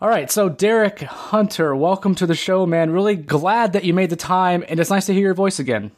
All right, so Derek Hunter, welcome to the show, man. Really glad that you made the time, and it's nice to hear your voice again.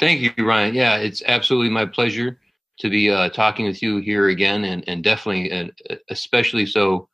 Thank you, Ryan. Yeah, it's absolutely my pleasure to be uh, talking with you here again, and, and definitely, and especially so,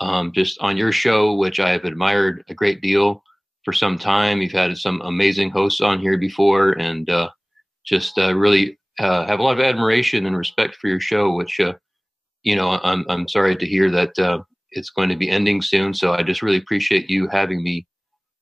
um, just on your show, which I have admired a great deal for some time. You've had some amazing hosts on here before, and uh, just uh, really uh, have a lot of admiration and respect for your show. Which, uh, you know, I'm I'm sorry to hear that uh, it's going to be ending soon. So I just really appreciate you having me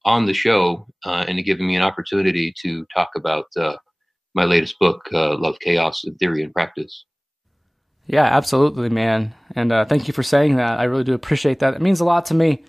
on the show uh, and giving me an opportunity to talk about my latest book, Love, Chaos, in Theory and Practice. Yeah, absolutely, man. And thank you for saying that. I really do appreciate that. It means a lot to me.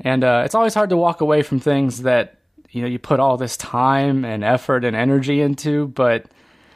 And uh, it's always hard to walk away from things that you know you put all this time and effort and energy into, but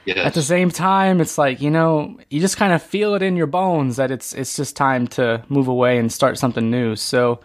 yes. at the same time, it's like you know you just kind of feel it in your bones that it's it's just time to move away and start something new. So.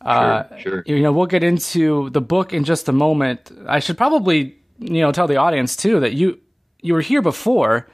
Uh, sure, You know, we'll get into the book in just a moment. I should probably, you know, tell the audience too that you you were here before,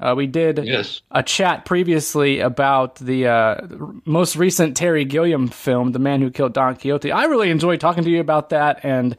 uh, we did yes. a chat previously about the uh, most recent Terry Gilliam film, The Man Who Killed Don Quixote. I really enjoyed talking to you about that, and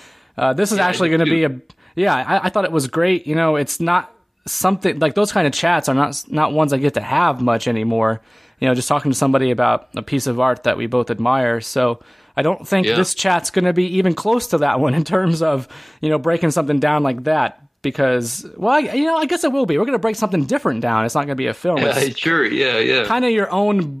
uh, this is yeah, actually going to be a yeah. I, I, thought it was great. You know, it's not something like those kind of chats are not not ones I get to have much anymore. You know, just talking to somebody about a piece of art that we both admire. So. I don't think yeah. this chat's going to be even close to that one in terms of, you know, breaking something down like that because well you know i guess it will be we're going to break something different down it's not going to be a film yeah, sure yeah yeah kind of your own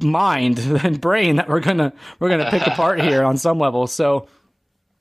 mind and brain that we're going to we're going to pick apart here on some level so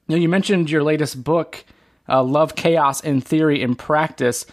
you know you mentioned your latest book uh, love chaos in theory and practice.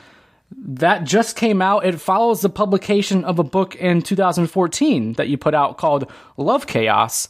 That just came out. It follows the publication of a book in 2014 that you put out called love chaos.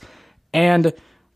And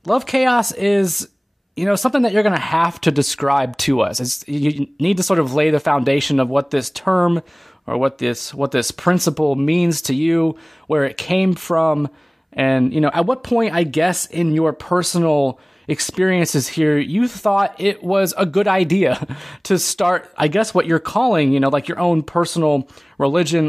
love chaos is you know something that you're going to have to describe to us. It's, you need to sort of lay the foundation of what this term or what this what this principle means to you where it came from and you know at what point i guess in your personal experiences here you thought it was a good idea to start i guess what you're calling you know like your own personal religion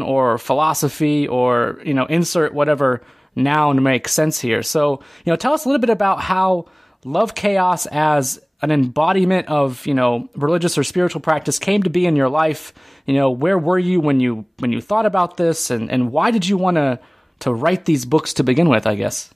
or philosophy or you know insert whatever noun makes sense here. So you know tell us a little bit about how love chaos as an embodiment of you know religious or spiritual practice came to be in your life. You know where were you when you when you thought about this and and why did you want to to write these books to begin with i guess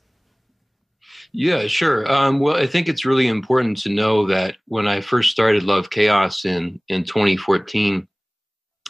yeah sure um, well i think it's really important to know that when i first started love chaos in in 2014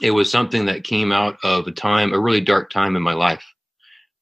it was something that came out of a time a really dark time in my life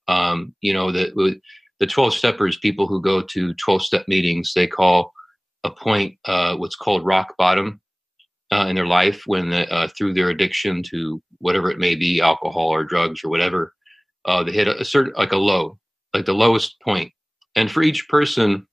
um, you know that the 12 steppers, people who go to 12 step meetings, they call a point uh, what's called rock bottom uh, in their life when the, uh, through their addiction to whatever it may be, alcohol or drugs or whatever, uh, they hit a, a, certain, like a low, like the lowest point. And for each person,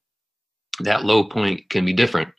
that low point can be different.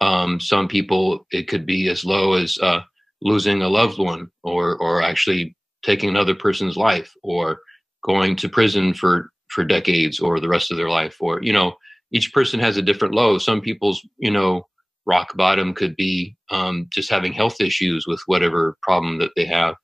Um, some people, it could be as low as uh, losing a loved one or, or actually taking another person's life or going to prison for for decades or the rest of their life or you know each person has a different low some people's you know rock bottom could be um, just having health issues with whatever problem that they have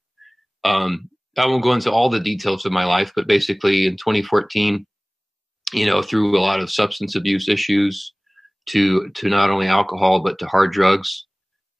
um, i won't go into all the details of my life but basically in 2014 you know through a lot of substance abuse issues to to not only alcohol but to hard drugs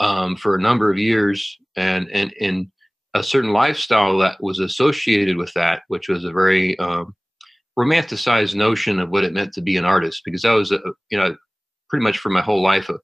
um, for a number of years and and and a certain lifestyle that was associated with that which was a very um, romanticized notion of what it meant to be an artist because I was, a, you know, pretty much for my whole life, a,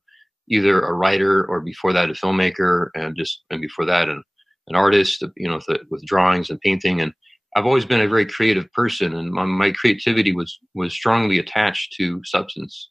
either a writer or before that a filmmaker, and just and before that an an artist, you know, with, with drawings and painting. And I've always been a very creative person, and my, my creativity was was strongly attached to substance.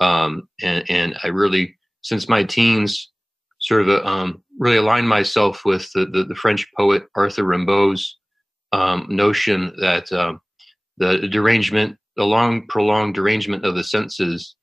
Um, and and I really, since my teens, sort of uh, um, really aligned myself with the, the, the French poet Arthur Rimbaud's um, notion that um, the derangement, the long prolonged derangement of the senses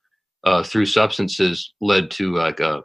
uh, through substances led to like a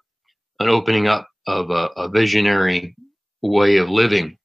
an opening up of a, a visionary way of living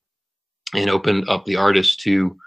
and opened up the artist to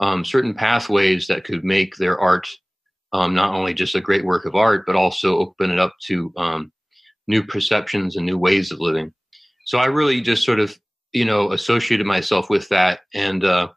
um, certain pathways that could make their art um, not only just a great work of art, but also open it up to um, new perceptions and new ways of living. So I really just sort of, you know, associated myself with that. And uh,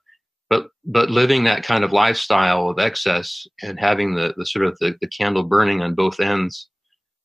but but living that kind of lifestyle of excess and having the the sort of the, the candle burning on both ends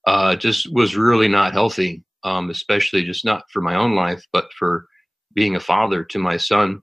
uh, just was really not healthy. Um, especially just not for my own life, but for being a father to my son,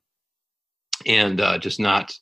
and uh, just not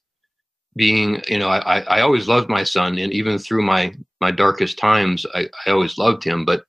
being you know I, I always loved my son and even through my my darkest times I, I always loved him. But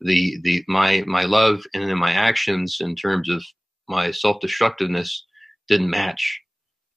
the the my my love and then my actions in terms of my self-destructiveness didn't match.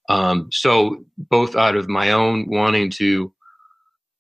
Um, so both out of my own wanting to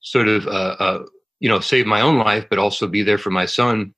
sort of uh, uh, you know save my own life but also be there for my son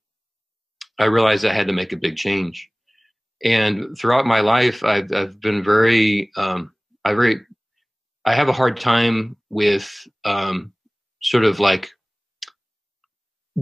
i realized i had to make a big change and throughout my life i've, I've been very um, i very I have a hard time with um, sort of like,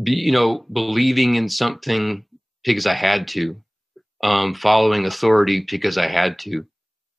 be, you know, believing in something because I had to, um, following authority because I had to.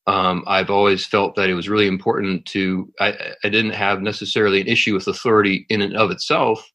Um, I've always felt that it was really important to. I, I didn't have necessarily an issue with authority in and of itself,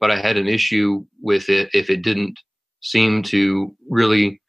but I had an issue with it if it didn't seem to really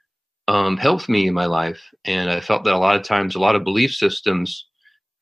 um, help me in my life. And I felt that a lot of times, a lot of belief systems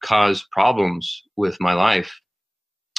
cause problems with my life.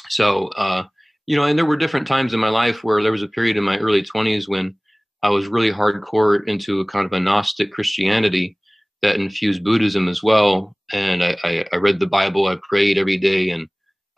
So, uh, you know, and there were different times in my life where there was a period in my early 20s when I was really hardcore into a kind of a Gnostic Christianity that infused Buddhism as well. And I, I, I read the Bible, I prayed every day, and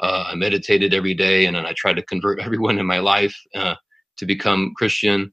uh, I meditated every day, and then I tried to convert everyone in my life uh, to become Christian.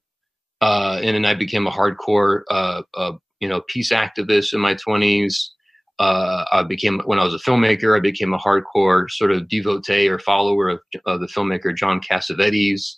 Uh, and then I became a hardcore, uh, uh, you know, peace activist in my 20s uh, I became when I was a filmmaker. I became a hardcore sort of devotee or follower of, of the filmmaker John Cassavetes,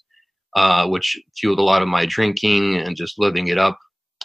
uh, which fueled a lot of my drinking and just living it up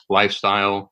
lifestyle.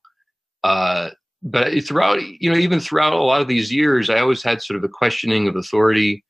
Uh, but throughout, you know, even throughout a lot of these years, I always had sort of a questioning of authority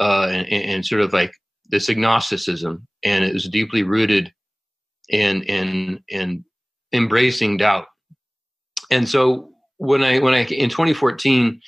and, and, sort of like this agnosticism, and it was deeply rooted in in in embracing doubt. And so when I when I in 2014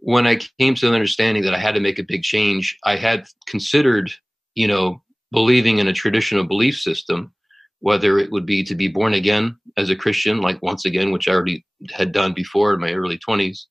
when I came to the understanding that I had to make a big change, I had considered, you know, believing in a traditional belief system, whether it would be to be born again as a Christian, like once again, which I already had done before in my early 20s,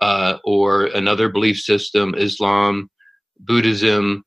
uh, or another belief system, Islam, Buddhism,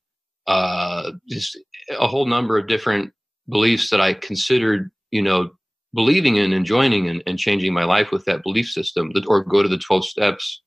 uh, just a whole number of different beliefs that I considered, you know, believing in and joining and, and changing my life with that belief system or go to the 12 steps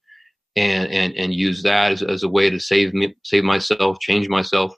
and and and use that as, as a way to save me save myself change myself.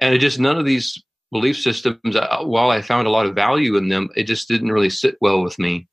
And it just none of these belief systems uh, while i found a lot of value in them it just didn't really sit well with me.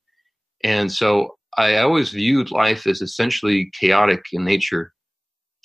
And so i always viewed life as essentially chaotic in nature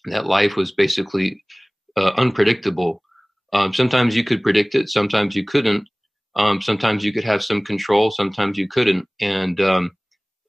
that life was basically uh, unpredictable um, sometimes you could predict it sometimes you couldn't um, sometimes you could have some control, sometimes you couldn't. And um,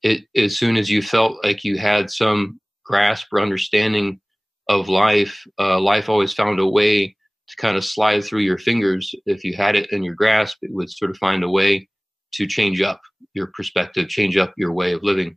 it, as soon as you felt like you had some grasp or understanding of life, uh, life always found a way to kind of slide through your fingers. If you had it in your grasp, it would sort of find a way to change up your perspective, change up your way of living.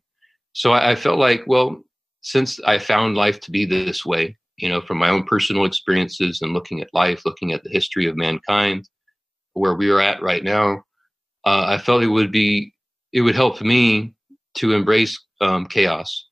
So I, I felt like, well, since I found life to be this way, you know, from my own personal experiences and looking at life, looking at the history of mankind, where we are at right now, uh, I felt it would be it would help me to embrace um, chaos,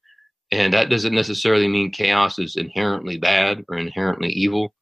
and that doesn't necessarily mean chaos is inherently bad or inherently evil.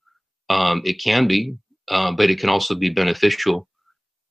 Um, it can be, uh, but it can also be beneficial.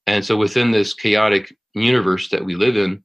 And so, within this chaotic universe that we live in,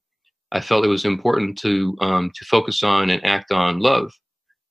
I felt it was important to um, to focus on and act on love,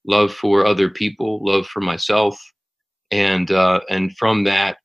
love for other people, love for myself, and uh, and from that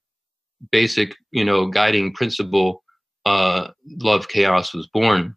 basic, you know, guiding principle, uh, love chaos was born.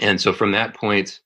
And so from that point,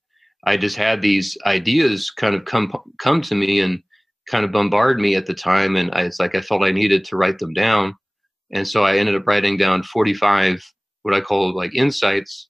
I just had these ideas kind of come come to me and kind of bombard me at the time, and I, it's like I felt I needed to write them down, and so I ended up writing down 45 what I call like insights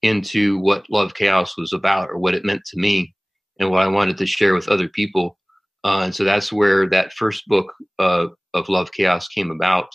into what love chaos was about or what it meant to me and what I wanted to share with other people. Uh, and so that's where that first book, uh, of Love Chaos came about.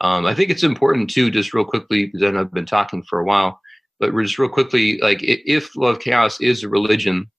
Um, I think it's important too, just real quickly, because I've been talking for a while, but just real quickly, like if Love Chaos is a religion,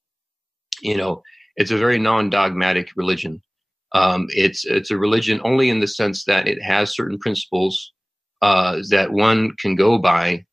you know, it's a very non-dogmatic religion. Um, it's it's a religion only in the sense that it has certain principles uh, that one can go by,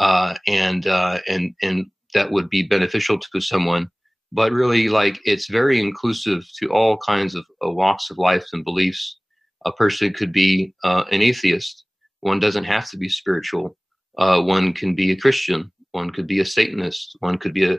uh, and uh, and and that would be beneficial to someone. But really like it's very inclusive to all kinds of uh, walks of life and beliefs. A person could be uh, an atheist. One doesn't have to be spiritual. Uh, one can be a Christian. One could be a Satanist. One could be a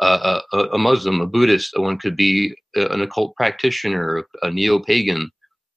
a, a Muslim, a Buddhist. One could be an occult practitioner, a neo pagan.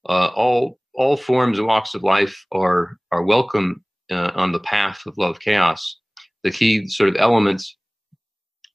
Uh, all all forms and walks of life are are welcome uh, on the path of love chaos. The key sort of elements,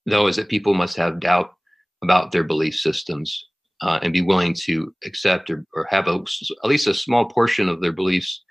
though, is that people must have doubt about their belief systems uh, and be willing to accept or, or have a, at least a small portion of their beliefs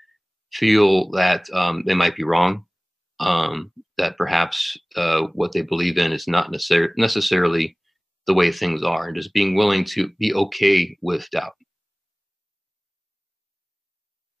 feel that um, they might be wrong, um, that perhaps uh, what they believe in is not necessar- necessarily the way things are, and just being willing to be okay with doubt.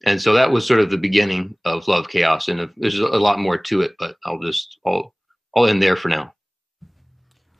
And so that was sort of the beginning of love chaos and there's a lot more to it but i'll just i'll i'll end there for now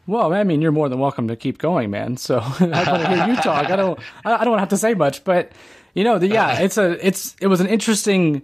well i mean you're more than welcome to keep going man so i want to hear you talk i don't i don't have to say much but you know the, yeah it's a it's it was an interesting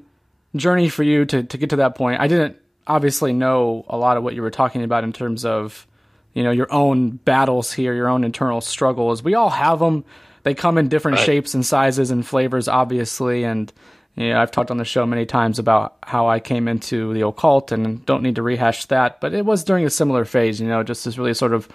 journey for you to to get to that point i didn't obviously know a lot of what you were talking about in terms of you know your own battles here your own internal struggles we all have them they come in different right. shapes and sizes and flavors, obviously. And you know, I've talked on the show many times about how I came into the occult, and don't need to rehash that. But it was during a similar phase, you know, just this really sort of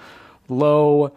low,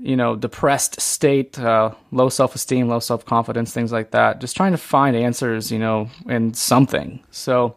you know, depressed state, uh, low self esteem, low self confidence, things like that. Just trying to find answers, you know, in something. So,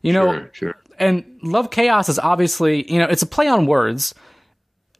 you know, sure, sure. and love chaos is obviously, you know, it's a play on words.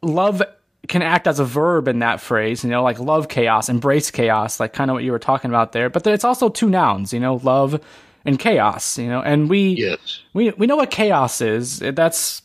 Love can act as a verb in that phrase, you know, like love chaos, embrace chaos, like kind of what you were talking about there. But it's also two nouns, you know, love and chaos, you know, and we yes. we we know what chaos is. That's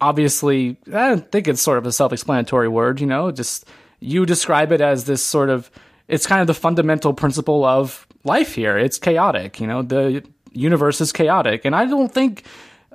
obviously I think it's sort of a self-explanatory word, you know, just you describe it as this sort of it's kind of the fundamental principle of life here. It's chaotic, you know, the universe is chaotic. And I don't think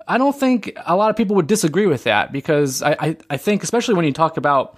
I don't think a lot of people would disagree with that because I, I, I think, especially when you talk about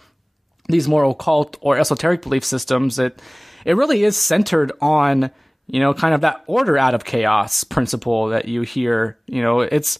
these more occult or esoteric belief systems, that it really is centered on, you know, kind of that order out of chaos principle that you hear. You know, it's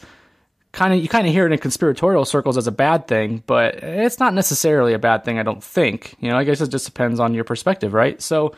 kind of, you kind of hear it in conspiratorial circles as a bad thing, but it's not necessarily a bad thing, I don't think. You know, I guess it just depends on your perspective, right? So,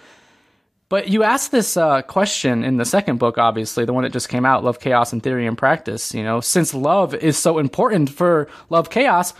but you asked this uh, question in the second book, obviously, the one that just came out, Love, Chaos, and Theory and Practice. You know, since love is so important for Love Chaos,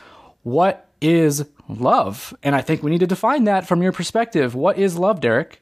what is love? And I think we need to define that from your perspective. What is love, Derek?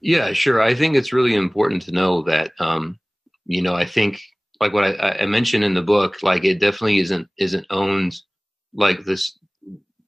Yeah, sure. I think it's really important to know that, um, you know, I think like what I, I mentioned in the book, like it definitely isn't isn't owned like this.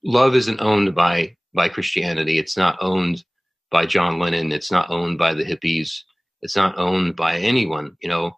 Love isn't owned by by Christianity. It's not owned by John Lennon. It's not owned by the hippies. It's not owned by anyone, you know.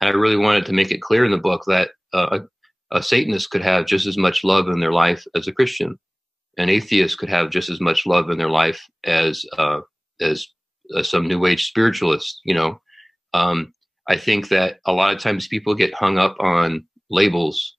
And I really wanted to make it clear in the book that uh, a, a Satanist could have just as much love in their life as a Christian. An atheist could have just as much love in their life as uh, as uh, some New Age spiritualist. You know, um, I think that a lot of times people get hung up on labels,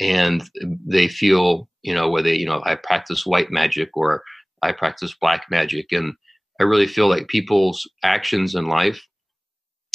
and they feel, you know, whether you know I practice white magic or I practice black magic, and I really feel like people's actions in life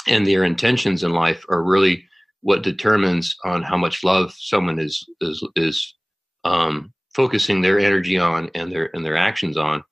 and their intentions in life are really what determines on how much love someone is is is um, focusing their energy on and their and their actions on.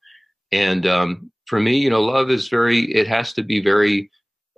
And um, for me, you know, love is very. It has to be very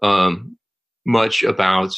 um, much about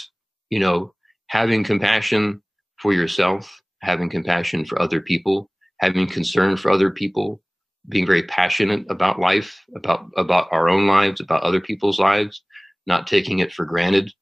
you know having compassion for yourself, having compassion for other people, having concern for other people, being very passionate about life, about about our own lives, about other people's lives, not taking it for granted,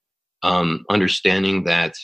um, understanding that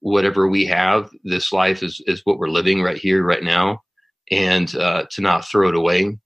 whatever we have, this life is is what we're living right here, right now, and uh, to not throw it away.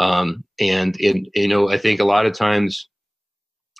Um, and in, you know, I think a lot of times,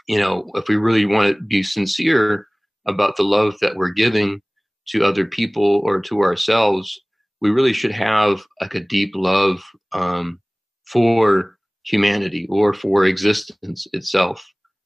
you know, if we really want to be sincere about the love that we're giving to other people or to ourselves, we really should have like a deep love um, for humanity or for existence itself.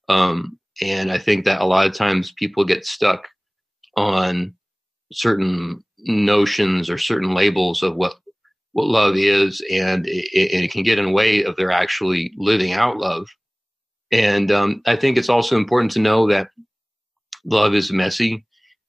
Um, and I think that a lot of times people get stuck on certain notions or certain labels of what what love is, and it, it can get in the way of their actually living out love. And um, I think it's also important to know that love is messy.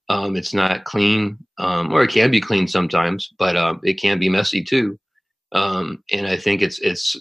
Um, it's not clean, um, or it can be clean sometimes, but um, it can be messy too. Um, and I think it's it's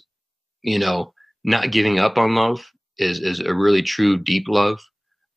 you know not giving up on love is is a really true deep love.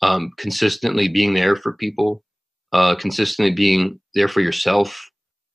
Um, consistently being there for people, uh, consistently being there for yourself.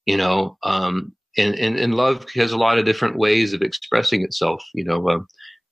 You know, um, and, and and love has a lot of different ways of expressing itself. You know, uh,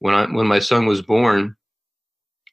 when I when my son was born,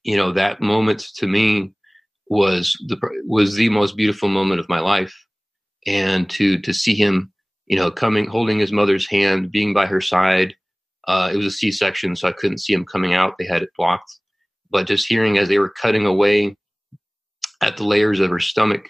you know that moment to me was the was the most beautiful moment of my life, and to to see him, you know, coming holding his mother's hand, being by her side. Uh, it was a C-section, so I couldn't see him coming out. They had it blocked, but just hearing as they were cutting away at the layers of her stomach,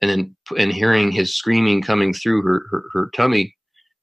and then and hearing his screaming coming through her her, her tummy,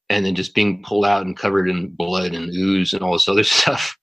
and then just being pulled out and covered in blood and ooze and all this other stuff.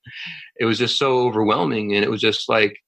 It was just so overwhelming, and it was just like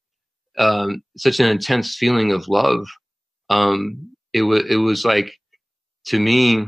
um, such an intense feeling of love. Um, it was it was like to me,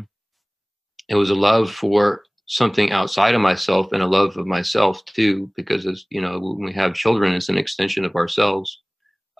it was a love for something outside of myself and a love of myself too, because as you know, when we have children, it's an extension of ourselves.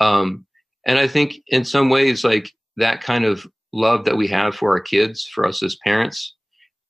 Um, and I think in some ways, like that kind of love that we have for our kids, for us as parents,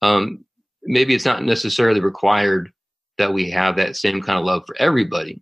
um, maybe it's not necessarily required that we have that same kind of love for everybody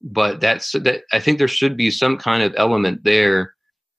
but that's that i think there should be some kind of element there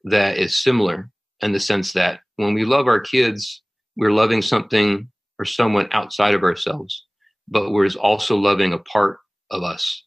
that is similar in the sense that when we love our kids we're loving something or someone outside of ourselves but we're also loving a part of us.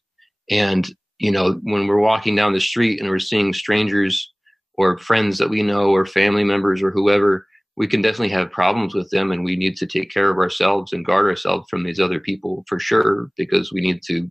And you know when we're walking down the street and we're seeing strangers or friends that we know or family members or whoever we can definitely have problems with them and we need to take care of ourselves and guard ourselves from these other people for sure because we need to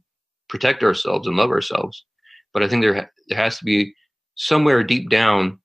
protect ourselves and love ourselves. But i think there, there has to be somewhere deep down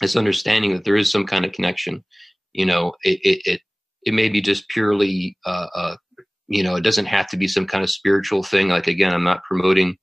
this understanding that there is some kind of connection you know it it it, it may be just purely uh, uh, you know it doesn't have to be some kind of spiritual thing like again i'm not promoting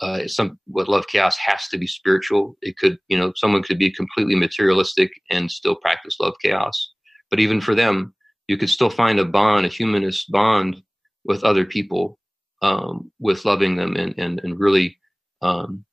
uh, some what love chaos has to be spiritual. It could, you know, someone could be completely materialistic and still practice love chaos. But even for them, you could still find a bond, a humanist bond with other people, um, with loving them and and and really um,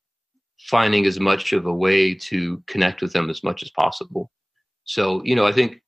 finding as much of a way to connect with them as much as possible. So you know, I think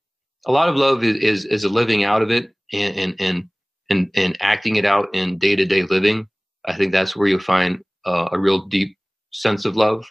a lot of love is is, is a living out of it and and and and, and acting it out in day to day living. I think that's where you'll find uh, a real deep sense of love.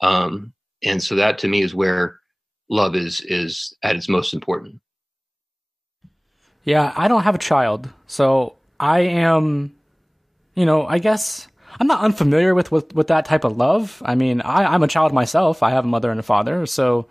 Um, and so that to me is where love is is at its most important. Yeah, I don't have a child, so I am, you know, I guess I'm not unfamiliar with with, with that type of love. I mean, I, I'm a child myself. I have a mother and a father, so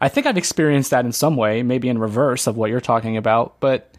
I think I've experienced that in some way, maybe in reverse of what you're talking about. But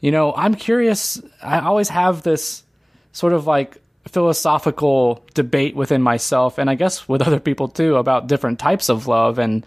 you know, I'm curious. I always have this sort of like philosophical debate within myself and I guess with other people too about different types of love and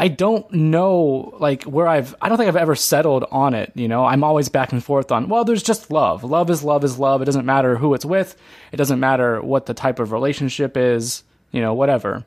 I don't know like where I've I don't think I've ever settled on it, you know. I'm always back and forth on, well, there's just love. Love is love is love. It doesn't matter who it's with. It doesn't matter what the type of relationship is, you know, whatever.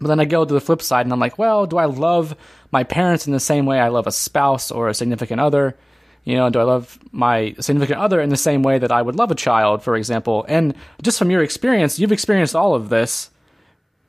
But then I go to the flip side and I'm like, well, do I love my parents in the same way I love a spouse or a significant other? You know, do I love my significant other in the same way that I would love a child, for example? And just from your experience, you've experienced all of this.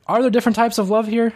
Are there different types of love here?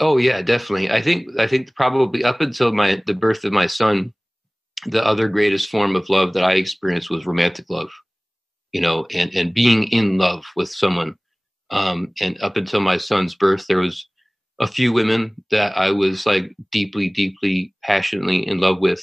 Oh yeah, definitely. I think I think probably up until my the birth of my son, the other greatest form of love that I experienced was romantic love. You know, and and being in love with someone. Um, and up until my son's birth, there was a few women that I was like deeply, deeply, passionately in love with.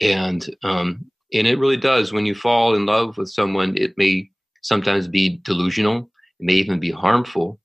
And um, and it really does when you fall in love with someone it may sometimes be delusional it may even be harmful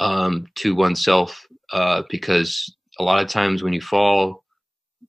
um, to oneself uh, because a lot of times when you fall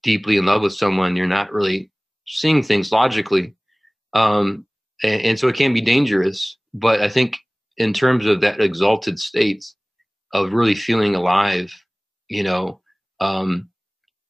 deeply in love with someone you're not really seeing things logically. Um, and, and so it can be dangerous but i think in terms of that exalted state of really feeling alive you know um,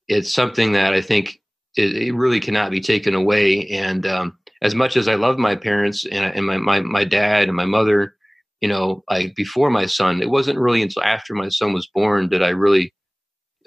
it's something that i think it, it really cannot be taken away. And um, as much as I love my parents and, and my, my, my dad and my mother, you know, like before my son, it wasn't really until after my son was born that I really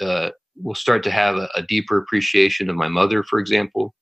uh, will start to have a, a, deeper appreciation of my mother, for example,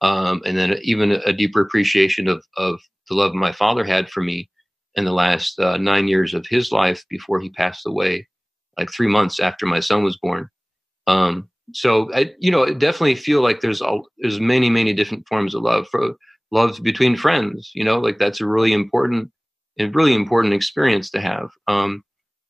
um, and then even a, deeper appreciation of of the love my father had for me in the last uh, nine years of his life before he passed away, like three months after my son was born. Um, so I, you know, I definitely feel like there's all there's many many different forms of love for love between friends. You know, like that's a really important and really important experience to have. Um,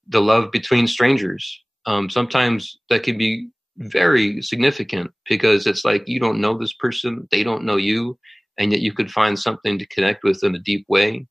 the love between strangers. Um, sometimes that can be very significant because it's like you don't know this person, they don't know you, and yet you could find something to connect with in a deep way.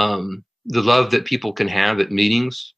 Um, the love that people can have at meetings,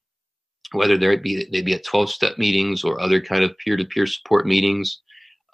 whether they be they be at twelve step meetings or other kind of peer to peer support meetings,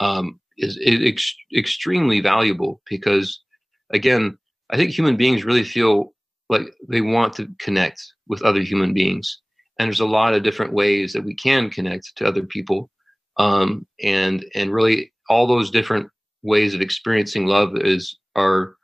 um, is, is ex- extremely valuable because, again, I think human beings really feel like they want to connect with other human beings, and there's a lot of different ways that we can connect to other people, um, and and really all those different ways of experiencing love is are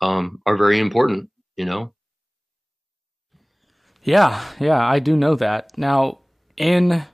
um, are very important. You know. Yeah, yeah, I do know that. Now, in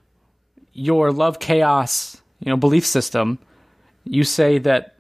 your love chaos, you know, belief system, you say that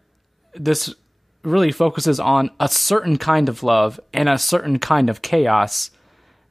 this really focuses on a certain kind of love and a certain kind of chaos.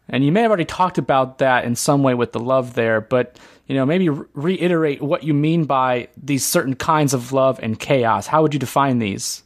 And you may have already talked about that in some way with the love there, but you know, maybe reiterate what you mean by these certain kinds of love and chaos. How would you define these?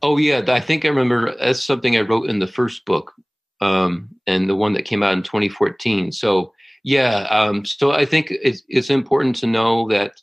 Oh yeah, I think I remember that's something I wrote in the first book, um, and the one that came out in 2014. So yeah, um, so I think it's it's important to know that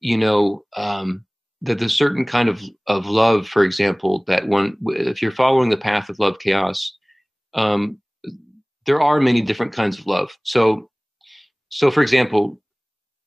you know um, that there's certain kind of of love, for example, that one if you're following the path of love chaos, um, there are many different kinds of love. So so for example,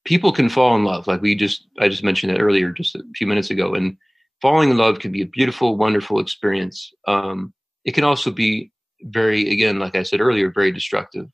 people can fall in love, like we just I just mentioned it earlier, just a few minutes ago, and falling in love can be a beautiful, wonderful experience. Um, it can also be very, again, like I said earlier, very destructive.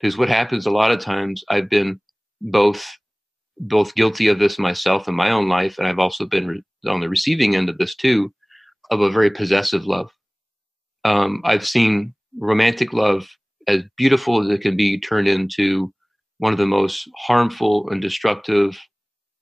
Because what happens a lot of times, I've been both both guilty of this myself in my own life, and I've also been re- on the receiving end of this too, of a very possessive love. Um, I've seen romantic love as beautiful as it can be turned into one of the most harmful and destructive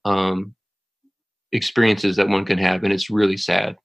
um, experiences that one can have, and it's really sad.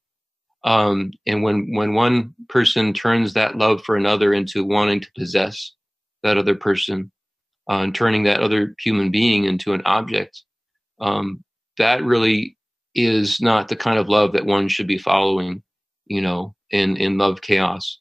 Um, and when when one person turns that love for another into wanting to possess that other person, uh, and turning that other human being into an object, um, that really is not the kind of love that one should be following. You know, in in love chaos.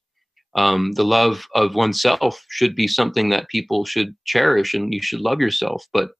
Um, the love of oneself should be something that people should cherish, and you should love yourself. But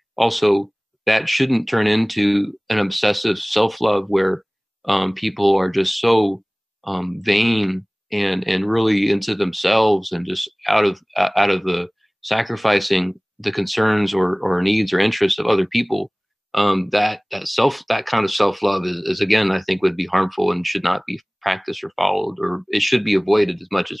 also, that shouldn't turn into an obsessive self love where um, people are just so um, vain and and really into themselves and just out of out of the sacrificing the concerns or, or needs or interests of other people um, that that self that kind of self love is, is again I think would be harmful and should not be practiced or followed or it should be avoided as much as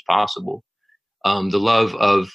possible. Um, the love of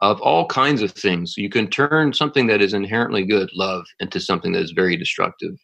of all kinds of things. You can turn something that is inherently good, love, into something that is very destructive.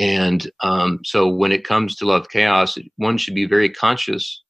And um, so when it comes to love chaos, one should be very conscious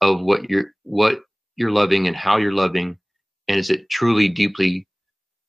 of what you're what you're loving and how you're loving, and is it truly deeply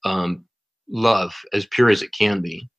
um, love, as pure as it can be.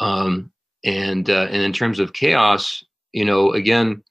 Um, and uh, and in terms of chaos, you know, again,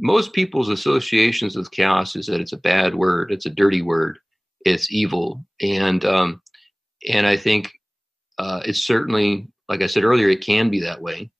most people's associations with chaos is that it's a bad word, it's a dirty word, it's evil, and um, and I think uh, it's certainly, like I said earlier, it can be that way.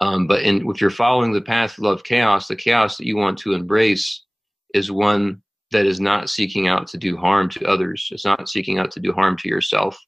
Um, but in, if you're following the path of love chaos, the chaos that you want to embrace is one that is not seeking out to do harm to others. It's not seeking out to do harm to yourself.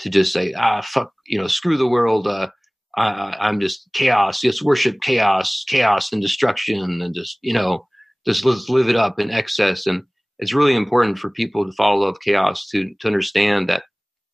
To just say, ah, fuck, you know, screw the world. Uh, I, am just chaos. Just worship chaos, chaos and destruction, and just you know, just let's live it up in excess. And it's really important for people to follow love chaos to to understand that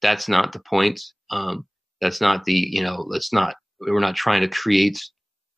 that's not the point. Um, that's not the you know. Let's not. We're not trying to create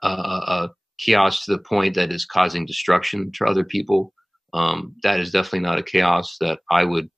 a, a chaos to the point that is causing destruction to other people. Um, that is definitely not a chaos that I would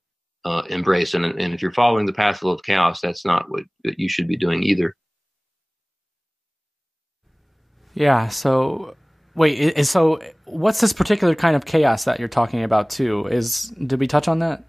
uh, embrace. And, and if you're following the path of chaos, that's not what, you should be doing either. Yeah. So wait, so what's this particular kind of chaos that you're talking about too? Is did we touch on that?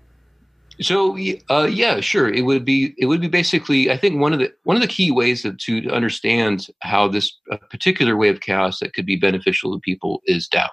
So uh, yeah, sure. It would be it would be basically. I think one of the one of the key ways to, to understand how this particular way of chaos that could be beneficial to people is doubt.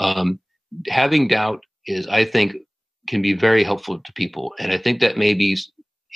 Um, having doubt is, I think, can be very helpful to people, and I think that may be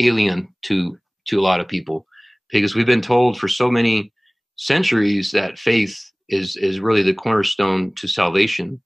alien to to a lot of people because we've been told for so many centuries that faith is is really the cornerstone to salvation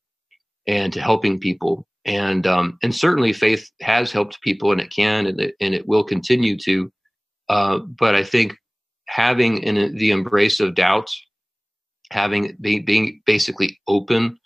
and to helping people and um, and certainly faith has helped people and it can and it, and it will continue to. Uh, but i think having in the embrace of doubt having being, being basically open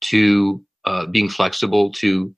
to uh, being flexible to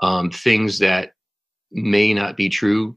um, things that may not be true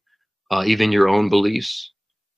uh, even your own beliefs.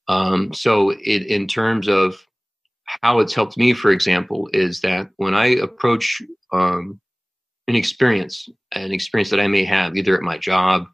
Um, so it, in terms of how it's helped me for example is that when i approach um, an experience, an experience that I may have either at my job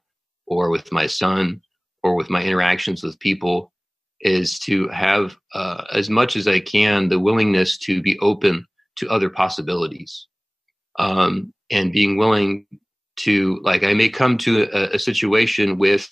or with my son or with my interactions with people, is to have uh, as much as I can the willingness to be open to other possibilities um, and being willing to like I may come to a, a, situation with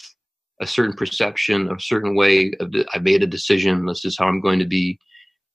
a certain perception, a certain way of I made a decision. This is how I'm going to be.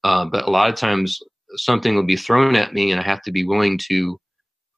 Uh, but a lot of times something will be thrown at me, and I have to be willing to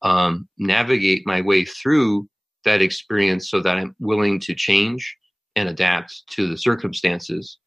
um, navigate my way through that experience so that I'm willing to change and adapt to the circumstances.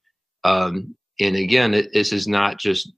Um, and again, it, this is not just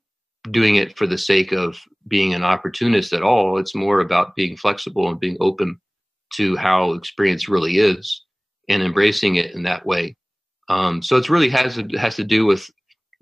doing it for the sake of being an opportunist at all. It's more about being flexible and being open to how experience really is and embracing it in that way. Um, so it really has has to do with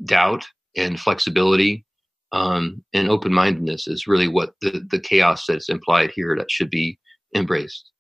doubt and flexibility um, and open mindedness is really what the, the chaos that's implied here that should be embraced.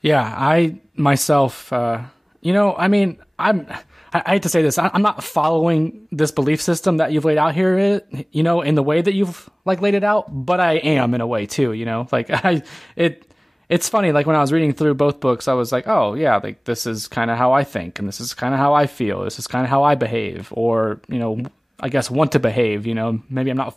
Yeah, I myself, uh, you know, I mean, I'm, I, I hate to say this, I, I'm not following this belief system that you've laid out here, you know, in the way that you've like laid it out, but I am in a way too, you know, like I, it, it's funny, like when I was reading through both books, I was like, oh yeah, like this is kind of how I think, and this is kind of how I feel, this is kind of how I behave, or you know, I guess want to behave. You know, maybe I'm not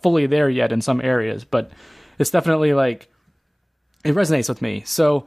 fully there yet in some areas, but it's definitely like it resonates with me. So,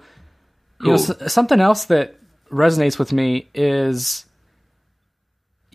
you know, something else that resonates with me is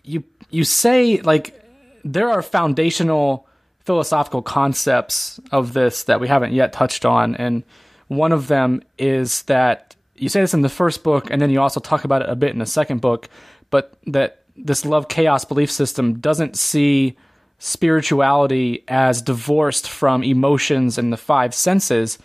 you you say like there are foundational philosophical concepts of this that we haven't yet touched on and one of them is that you say this in the first book and then you also talk about it a bit in the second book but that this love chaos belief system doesn't see spirituality as divorced from emotions and the five senses,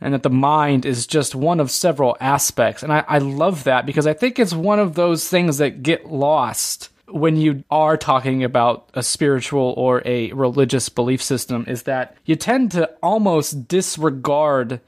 and that the mind is just one of several aspects. And I, I love that because I think it's one of those things that get lost when you are talking about a spiritual or a religious belief system is that you tend to almost disregard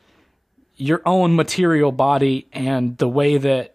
your own material body and the way that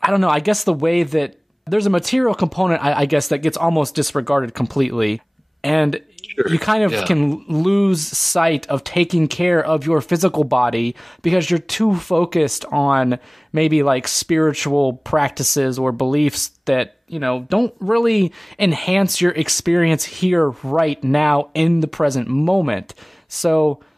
I don't know, I guess the way that there's a material component, I, I guess, that gets almost disregarded completely. And Sure. you kind of yeah. can lose sight of taking care of your physical body because you're too focused on maybe like spiritual practices or beliefs that you know don't really enhance your experience here right now in the present moment so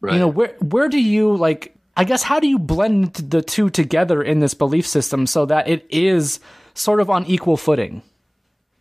right. you know where where do you like i guess how do you blend the two together in this belief system so that it is sort of on equal footing?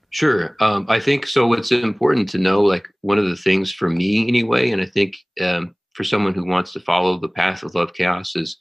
Sure. Um, I think so. It's important to know, like, one of the things for me anyway, and I think um, for someone who wants to follow the path of love chaos is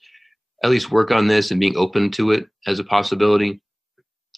at least work on this and being open to it as a possibility,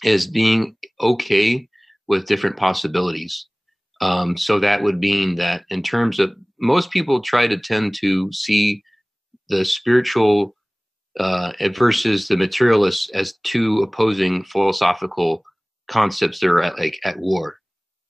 is being okay with different possibilities. Um, so that would mean that in terms of most people try to tend to see the spiritual uh, versus the materialists as two opposing philosophical concepts that are at, like at war.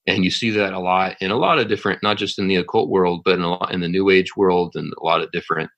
And you see that a lot in a lot of different, not just in the occult world, but in a lot in the New Age world and a lot of different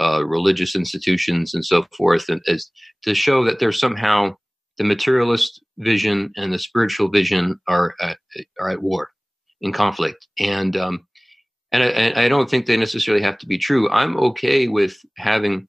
uh, religious institutions and so forth, and as to show that there's somehow the materialist vision and the spiritual vision are at, are at war, in conflict, and um, and I, and I don't think they necessarily have to be true. I'm okay with having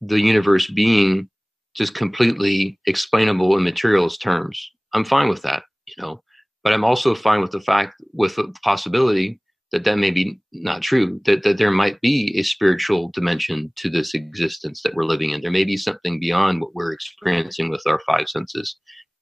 the universe being just completely explainable in materialist terms. I'm fine with that, you know, but I'm also fine with the fact, with the possibility that that may be not true, that, that there might be a spiritual dimension to this existence that we're living in. There may be something beyond what we're experiencing with our five senses.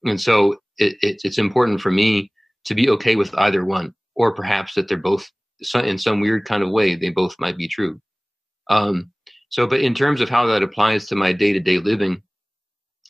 And so it, it, it's important for me to be okay with either one, or perhaps that they're both, in some weird kind of way, they both might be true. Um, so, but in terms of how that applies to my day to day living,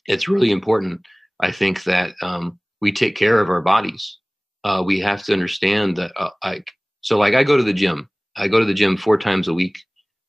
it's really important. I think that um, we take care of our bodies. Uh, we have to understand that, uh, like, so like I go to the gym. I go to the gym four times a week.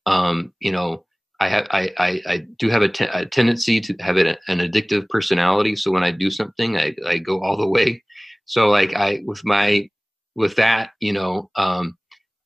Um, you know, I have I I, I do have a, te- a tendency to have an, an addictive personality. So when I do something, I, I go all the way. So like I with my with that, you know, um,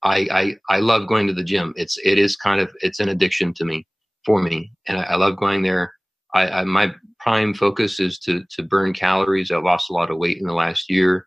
I, I I love going to the gym. It's it is kind of it's an addiction to me for me, and I, I love going there. I, I, my prime focus is to to burn calories. I've lost a lot of weight in the last year,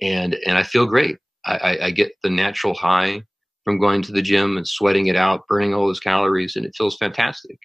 and and I feel great. I, I get the natural high from going to the gym and sweating it out, burning all those calories, and it feels fantastic.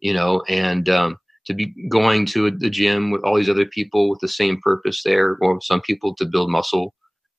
You know, and um, to be going to the gym with all these other people with the same purpose there, or some people to build muscle.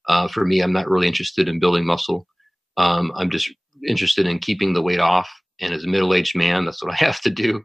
Uh, for me, I'm not really interested in building muscle. Um, I'm just interested in keeping the weight off. And as a middle aged man, that's what I have to do.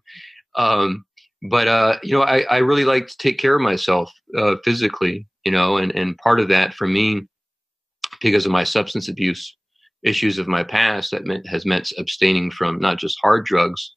Um, but uh, you know, I, I really like to take care of myself uh, physically. You know, and and part of that for me, because of my substance abuse issues of my past, that meant, has meant abstaining from not just hard drugs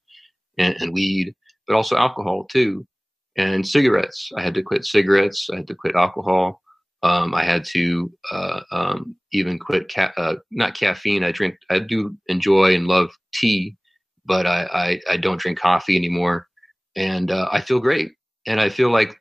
and, and weed, but also alcohol too, and cigarettes. I had to quit cigarettes. I had to quit alcohol. Um, I had to uh, um, even quit ca- uh, not caffeine. I drink. I do enjoy and love tea, but I I, I don't drink coffee anymore, and uh, I feel great. And I feel like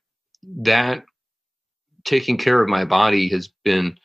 that taking care of my body has been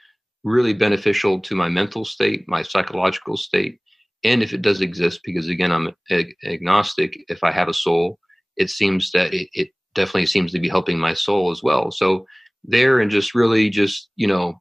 really beneficial to my mental state, my psychological state, and if it does exist, because again I'm ag- agnostic. If I have a soul, it seems that it, it definitely seems to be helping my soul as well. So there and just really just you know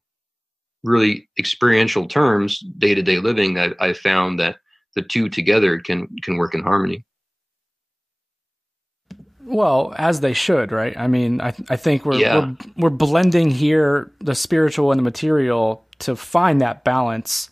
really experiential terms day-to-day living I, I found that the two together can can work in harmony well as they should right i mean i, I think we're, yeah. we're we're blending here the spiritual and the material to find that balance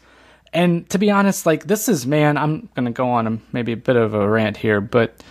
and to be honest like this is man i'm gonna go on a, maybe a bit of a rant here but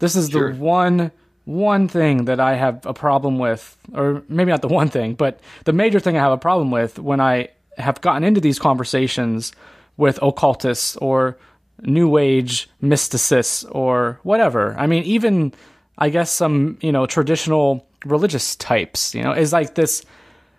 this is sure. the one one thing that I have a problem with, or maybe not the one thing, but the major thing I have a problem with when I have gotten into these conversations with occultists or new age mysticists or whatever. I mean, even I guess some, you know, traditional religious types, you know, is like this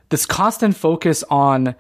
this constant focus on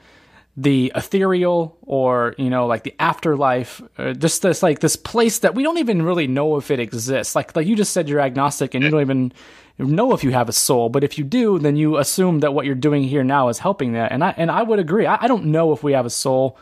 the ethereal or you know like the afterlife uh, just this like this place that we don't even really know if it exists. Like like you just said you're agnostic and you don't even know if you have a soul. But if you do then you assume that what you're doing here now is helping that. And i and i would agree. I, I don't know if we have a soul.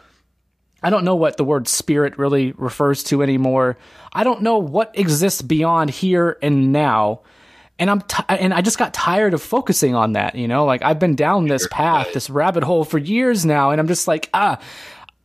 I don't know what the word spirit really refers to anymore. I don't know what exists beyond here and now and I'm t- and I just got tired of focusing on that. You know, like I've been down this path, this rabbit hole for years now, and I'm just like, ah,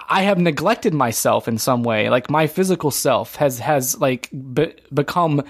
I have neglected myself in some way. Like my physical self has has like be- become,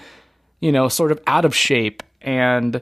you know, sort of out of shape, and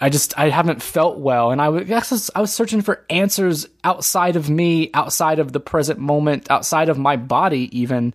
I just I haven't felt well. And I was I was searching for answers outside of me, outside of the present moment, outside of my body, even,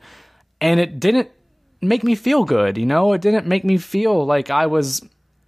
and it didn't make me feel good, you know? It didn't make me feel like I was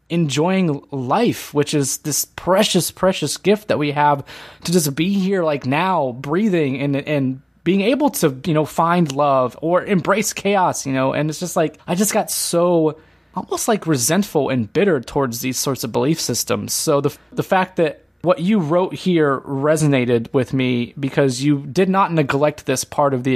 enjoying life, which is this precious, precious gift that we have to just be here like now, breathing and and being able to, you know, find love or embrace chaos, you know, and it's just like I just got so almost like resentful and bitter towards these sorts of belief systems. So the the fact that what you wrote here resonated with me because you did not neglect this part of the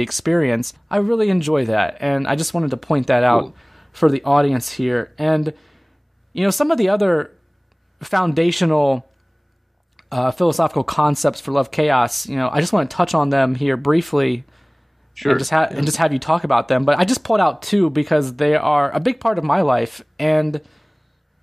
experience. I really enjoy that. And I just wanted to point that out for the audience here. And, you know, some of the other foundational uh, philosophical concepts for love chaos, you know, I just want to touch on them here briefly. Sure. And just, ha- yeah. and just have you talk about them. But I just pulled out two because they are a big part of my life. And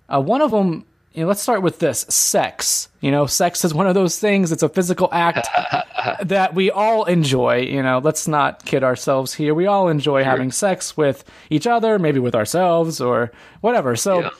uh, one of them you know, let's start with this sex. You know, sex is one of those things. It's a physical act that we all enjoy. You know, let's not kid ourselves here. We all enjoy sure. having sex with each other, maybe with ourselves or whatever. So, yeah.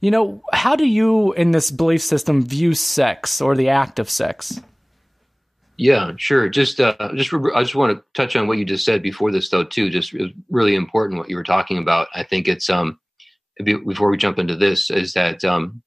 you know, how do you in this belief system view sex or the act of sex? Yeah, sure. Just, uh, just, I just want to touch on what you just said before this, though, too. Just really important what you were talking about. I think it's, um, before we jump into this is that um,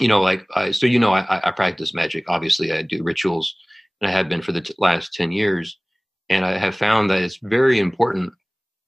you know like I, so you know I, I practice magic obviously i do rituals and i have been for the t- last 10 years and i have found that it's very important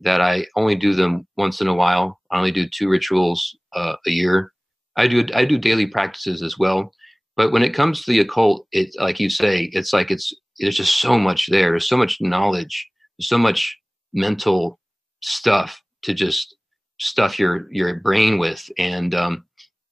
that i only do them once in a while i only do two rituals uh, a year i do i do daily practices as well But when it comes to the occult, it's like you say, it's like it's there's just so much there. There's so much knowledge, so much mental stuff to just stuff your your brain with, and um,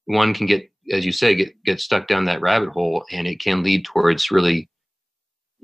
one can get, as you say, get get stuck down that rabbit hole, and it can lead towards really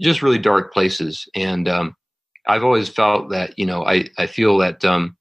just really dark places. And um, I've always felt that you know I I feel that um,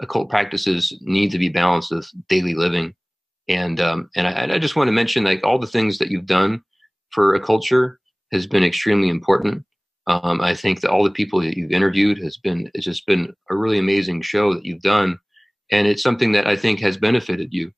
occult practices need to be balanced with daily living, and um, and I, I just want to mention like all the things that you've done for Occulture has been extremely important. Um, I think that all the people that you've interviewed has been it's just been a really amazing show that you've done, and it's something that I think has benefited you,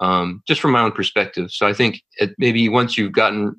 um, just from my own perspective. So I think it, maybe once you've gotten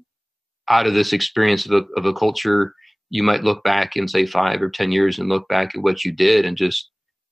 out of this experience of a, of Occulture, you might look back in say five or ten years and look back at what you did and just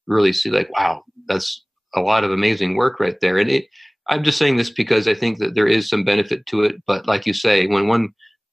really see like, wow, that's a lot of amazing work right there. And it, I'm just saying this because I think that there is some benefit to it. But like you say, when one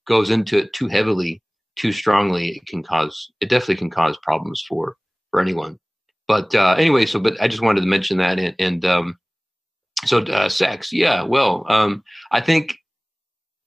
goes into it too heavily, too strongly, it can cause it definitely can cause problems for for anyone. But uh, anyway, so but I just wanted to mention that and, and um, so uh, sex, yeah. Well, um, I think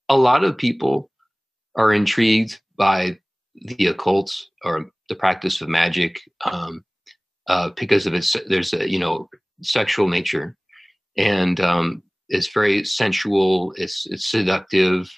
a lot of people are intrigued by the occult or the practice of magic um, uh, because of its there's a you know sexual nature and um, it's very sensual it's it's seductive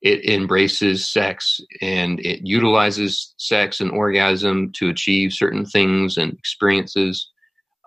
it embraces sex and it utilizes sex and orgasm to achieve certain things and experiences.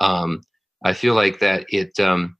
Um, I feel like that it um,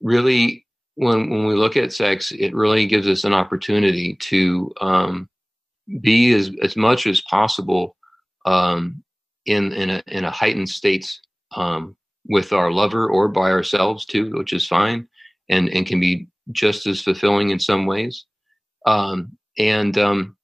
really, when when we look at sex, it really gives us an opportunity to um, be as as much as possible um, in in a in a heightened state um, with our lover or by ourselves too, which is fine, and and can be just as fulfilling in some ways. Um, and um,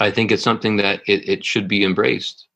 I think it's something that it, it should be embraced.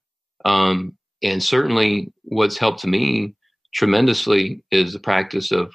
Um, and certainly, what's helped me tremendously is the practice of,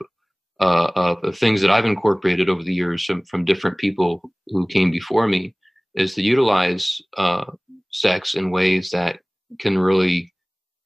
uh, of, things that I've incorporated over the years from, from different people who came before me, is to utilize uh, sex in ways that can really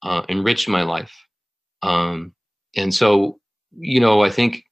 uh, enrich my life. Um, and so, you know, I think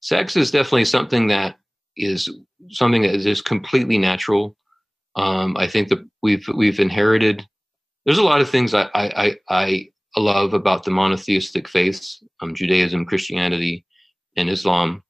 sex is definitely something that is something that is completely natural. Um, I think that we've we've inherited. There's a lot of things I I, I love about the monotheistic faiths, um, Judaism, Christianity, and Islam.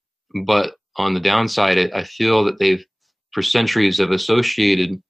But on the downside, I feel that they've for centuries have associated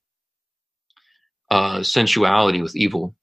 uh, sensuality with evil,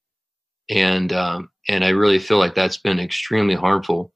and um, and I really feel like that's been extremely harmful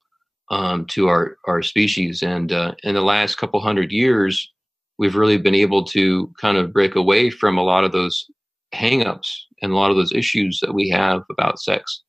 um, to our our species. And uh, in the last couple hundred years, we've really been able to kind of break away from a lot of those hangups and a lot of those issues that we have about sex.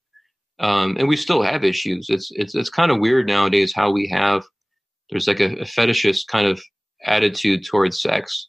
Um, and we still have issues. It's it's it's kind of weird nowadays how we have there's like a, a fetishist kind of attitude towards sex,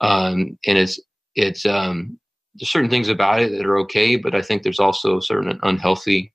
um, and it's it's um, there's certain things about it that are okay, but I think there's also a certain unhealthy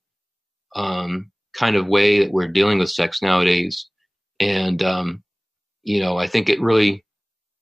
um, kind of way that we're dealing with sex nowadays. And, um, you know, I think it really,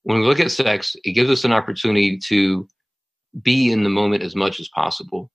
when we look at sex, it gives us an opportunity to be in the moment as much as possible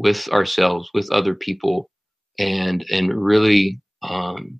with ourselves, with other people, and and really um,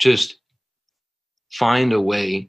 just find a way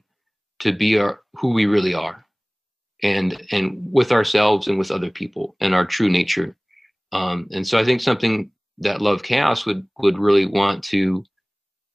to be our who we really are, and and with ourselves and with other people and our true nature. Um, and so I think something that Love Chaos would would really want to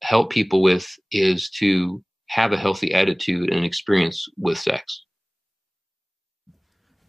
help people with is to have a healthy attitude and experience with sex.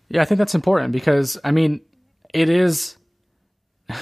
Yeah, I think that's important because I mean, it is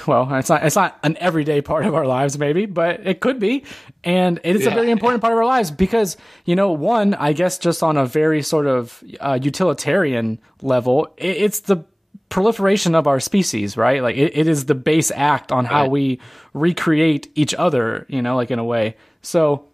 well, it's not it's not an everyday part of our lives maybe, but it could be. And it is yeah. a very important part of our lives because, you know, one, I guess just on a very sort of uh, utilitarian level, it, it's the proliferation of our species, right? Like it, it is the base act on how right. we recreate each other, you know, like in a way. So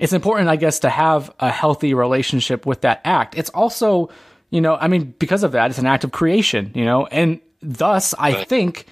it's important, I guess, to have a healthy relationship with that act. It's also, you know, I mean, because of that, it's an act of creation, you know, and thus I think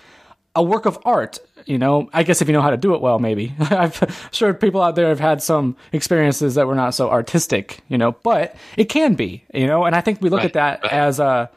a work of art. You know, I guess if you know how to do it well, maybe. I've sure people out there have had some experiences that were not so artistic, you know, but it can be, you know, and I think we look right. at that as a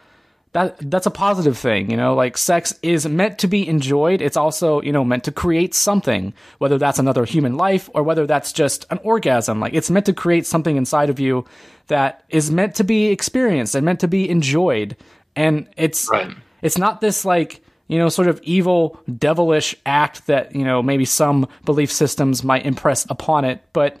that that's a positive thing, you know, like sex is meant to be enjoyed. It's also, you know, meant to create something, whether that's another human life or whether that's just an orgasm. Like it's meant to create something inside of you that is meant to be experienced and meant to be enjoyed. And it's right. it's not this like, you know, sort of evil, devilish act that, you know, maybe some belief systems might impress upon it, but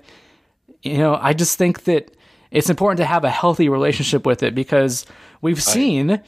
you know, I just think that it's important to have a healthy relationship with it because we've seen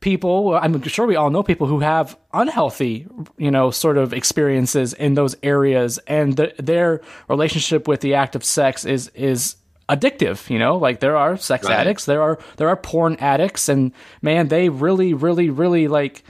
people i'm sure we all know people who have unhealthy you know sort of experiences in those areas and the, their relationship with the act of sex is is addictive you know like there are sex right. addicts there are there are porn addicts and man they really really really like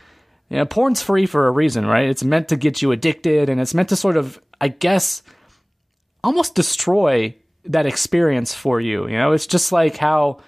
you know porn's free for a reason right it's meant to get you addicted and it's meant to sort of i guess almost destroy that experience for you you know it's just like how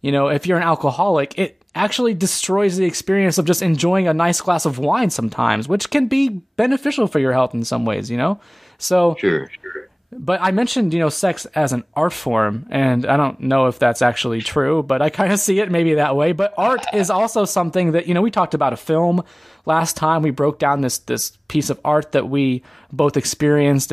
you know if you're an alcoholic it actually destroys the experience of just enjoying a nice glass of wine sometimes, which can be beneficial for your health in some ways, you know? So Sure, sure. But I mentioned, you know, sex as an art form, and I don't know if that's actually true, but I kind of see it maybe that way. But art is also something that, you know, we talked about a film last time. We broke down this this piece of art that we both experienced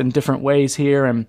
in different ways here, and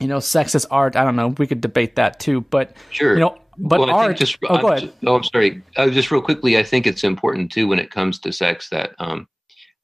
you know, sex is art. I don't know. We could debate that too, but sure. You know, but well, art. Just, oh, go ahead. oh, I'm sorry. Uh, just real quickly, I think it's important too when it comes to sex that um,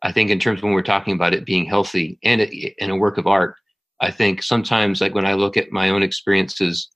I think in terms when we're talking about it being healthy and in a work of art, I think sometimes like when I look at my own experiences,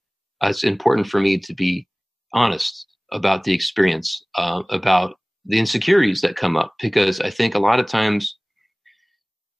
uh, it's important for me to be honest about the experience, uh, about the insecurities that come up, because I think a lot of times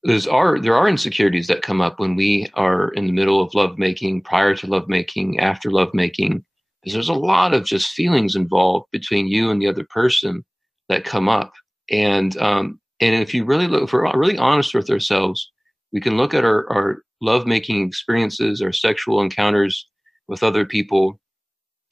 there's are there are insecurities that come up when we are in the middle of lovemaking, prior to lovemaking, after lovemaking because there's a lot of just feelings involved between you and the other person that come up. And um, and if you really look if we're really honest with ourselves we can look at our, our love making experiences our sexual encounters with other people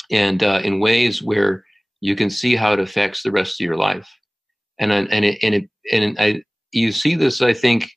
and uh, in ways where you can see how it affects the rest of your life and and it, and it, and I, you see this i think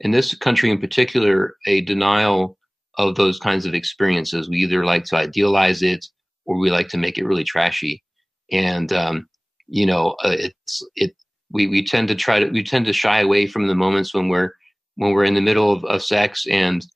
in this country in particular a denial of those kinds of experiences we either like to idealize it or we like to make it really trashy. And um, you know, uh, it's it we we tend to try to we tend to shy away from the moments when we're when we're in the middle of, of sex and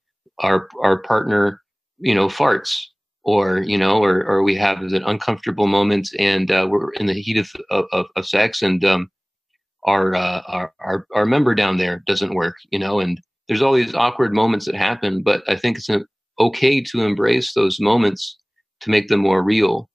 our our partner you know farts or you know or or we have an uncomfortable moment and uh, we're in the heat of of, of sex and um, our, uh, our our our member down there doesn't work you know and there's all these awkward moments that happen but i think it's okay to embrace those moments to make them more real,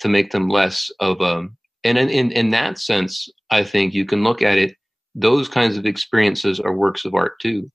to make them less of a. And in, in, in that sense, I think you can look at it. Those kinds of experiences are works of art too.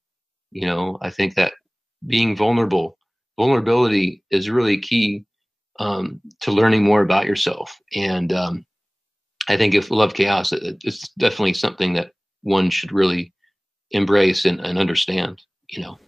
You know, I think that being vulnerable, vulnerability is really key um, to learning more about yourself. And um, I think if love chaos, it, it's definitely something that one should really embrace and, and understand. You know.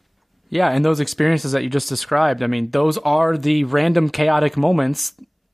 Yeah, and those experiences that you just described, I mean, those are the random chaotic moments,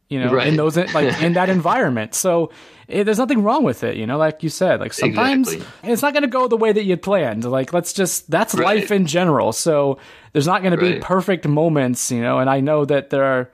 you know, right. in those like in that environment. So it, eh, there's nothing wrong with it, you know, like you said. Like sometimes exactly. it's not going to go the way that you planned. Like let's just that's right. life in general. So there's not going right. to be perfect moments, you know, and I know that there are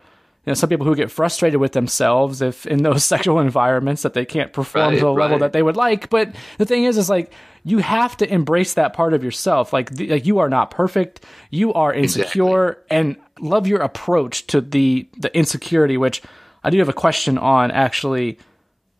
you know, some people who get frustrated with themselves if in those sexual environments that they can't perform to the level that they would like. But the thing is, is like you have to embrace that part of yourself. Like, the, like you are not perfect. You are insecure, exactly. and love your approach to the the insecurity. Which I do have a question on actually,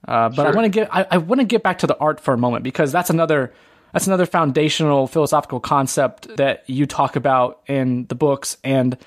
uh, but sure. I want to get I, I want to get back to the art for a moment because that's another that's another foundational philosophical concept that you talk about in the books. And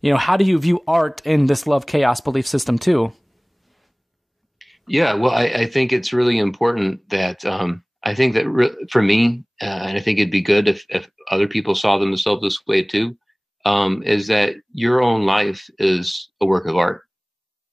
you know how do you view art in this love chaos belief system too? Yeah well i, I think it's really important that um, i think that re- for me uh, and i think it'd be good if, if other people saw themselves this way too um, is that your own life is a work of art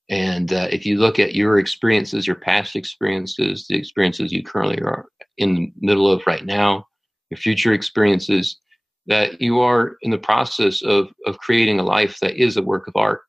and uh, if you look at your experiences your past experiences the experiences you currently are in the middle of right now your future experiences that you are in the process of of creating a life that is a work of art.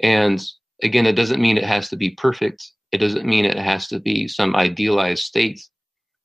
And again, it doesn't mean it has to be perfect. It doesn't mean it has to be some idealized state.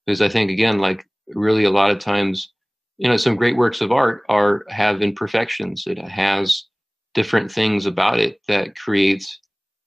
Because I think again, like really a lot of times, you know, some great works of art are have imperfections. It has different things about it that creates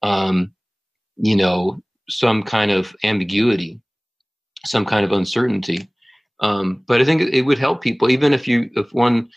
um, you know, some kind of ambiguity, some kind of uncertainty. Um, but I think it would help people, even if you if one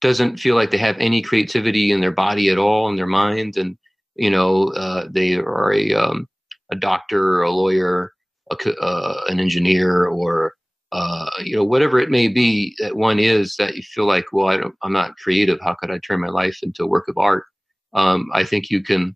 doesn't feel like they have any creativity in their body at all, in their mind, and you know uh, they are a um, a doctor a lawyer, a, uh, an engineer, or uh, you know whatever it may be that one is that you feel like, well, I don't, I'm not creative. How could I turn my life into a work of art? Um, I think you can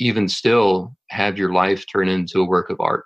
even still have your life turn into a work of art,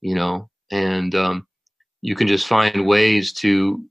you know, and um, you can just find ways to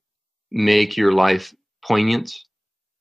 make your life poignant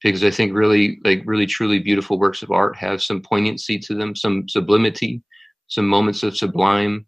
because I think really, like really truly beautiful works of art have some poignancy to them, some sublimity, some moments of sublime,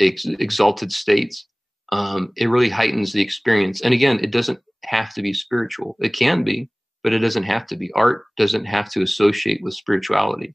ex- exalted states. Um, it really heightens the experience. And again, it doesn't have to be spiritual. It can be, but it doesn't have to be. Art doesn't have to associate with spirituality.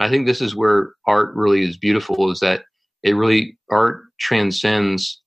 I think this is where art really is beautiful is that it really art transcends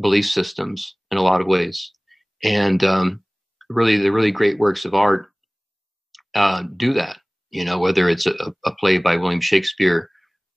belief systems in a lot of ways. And um, really, the really great works of art uh, do that. You know, whether it's a, a, play by William Shakespeare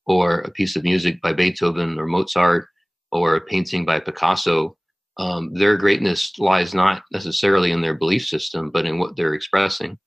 or a piece of music by Beethoven or Mozart or a painting by Picasso, um, their greatness lies not necessarily in their belief system, but in what they're expressing.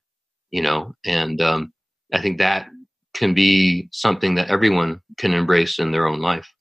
You know, and um, I think that can be something that everyone can embrace in their own life.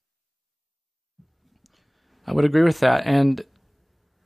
I would agree with that. And,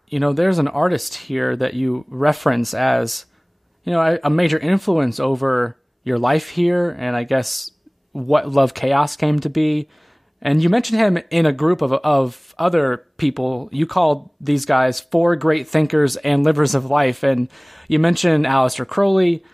you know, there's an artist here that you reference as, you know, a, major influence over your life here. And I guess what Love Chaos came to be. And you mentioned him in a group of, of other people. You called these guys four great thinkers and livers of life. And you mentioned Aleister Crowley,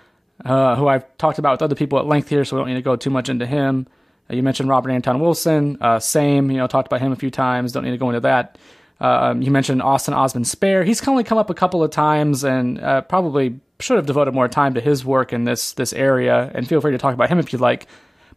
uh, who I've talked about with other people at length here, so we don't need to go too much into him. Uh, you mentioned Robert Anton Wilson, uh, same, you know, talked about him a few times, don't need to go into that. Um, you mentioned Austin Osman Spare. He's only come up a couple of times and uh, probably should have devoted more time to his work in this this area. And feel free to talk about him if you'd like.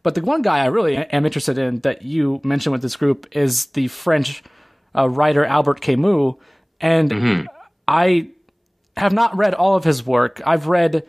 But the one guy I really am interested in that you mentioned with this group is the French uh, writer Albert Camus. And mm-hmm. I have not read all of his work. I've read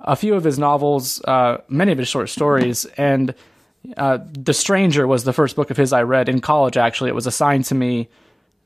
a few of his novels, uh, many of his short stories, and uh, The Stranger was the first book of his I read in college. Actually, it was assigned to me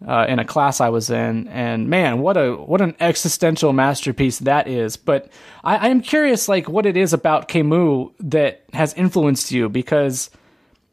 uh, in a class I was in, and man, what a what an existential masterpiece that is. But I, I am curious, like, what it is about Camus that has influenced you, because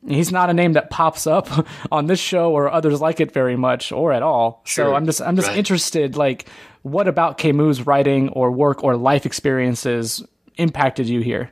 he's not a name that pops up on this show or others like it very much or at all. Sure. So I'm just I'm just right. interested, like, what about Camus' writing or work or life experiences impacted you here?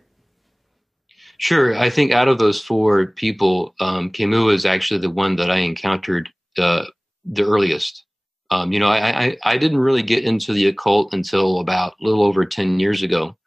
Sure. I think out of those four people, um, Camus is actually the one that I encountered uh, the earliest. Um, you know, I, I, I, didn't really get into the occult until about a little over 10 years ago.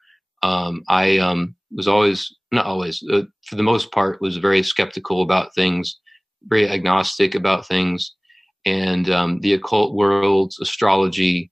Um, I um, was always, not always, uh, for the most part, was very skeptical about things, very agnostic about things. And um, the occult world, astrology,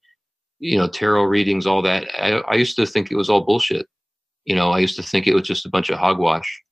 you know, tarot readings, all that. I, I, used to think it was all bullshit. You know, I used to think it was just a bunch of hogwash.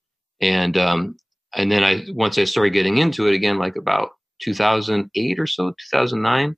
And um, and then I once I started getting into it again, like about 2008 or so, 2009,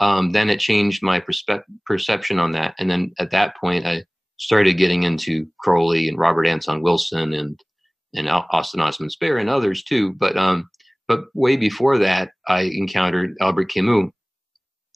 um, then it changed my perspe- perception on that. And then at that point, I started getting into Crowley and Robert Anton Wilson and and Austin Osman Spare and others too. But um, but way before that, I encountered Albert Camus,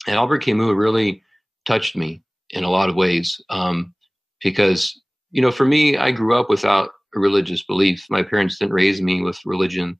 and Albert Camus really touched me in a lot of ways um, because you know for me i grew up without a religious belief. My parents didn't raise me with religion.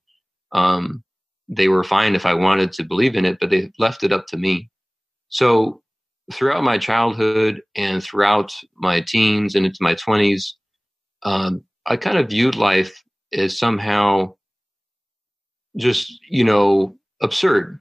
Um, they were fine if i wanted to believe in it but they left it up to me. So throughout my childhood and throughout my teens and into my 20s um, i kind of viewed life as somehow just you know absurd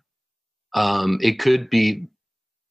um, it could be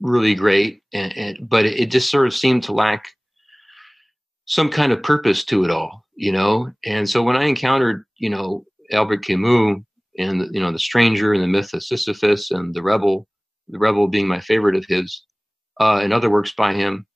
really great, and, and, but it just sort of seemed to lack some kind of purpose to it all, you know. And so when I encountered, you know, Albert Camus and you know the Stranger and the Myth of Sisyphus and the Rebel, the Rebel being my favorite of his, uh, and other works by him,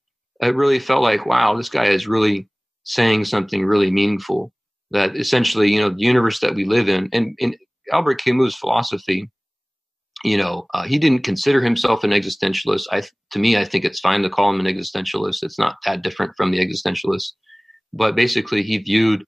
it really felt like, wow, this guy is really saying something really meaningful. That essentially, you know, the universe that we live in, and in Albert Camus' philosophy you know, uh, he didn't consider himself an existentialist. I, to me, I think it's fine to call him an existentialist. It's not that different from the existentialist, but basically, he viewed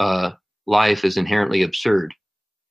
uh, life as inherently absurd,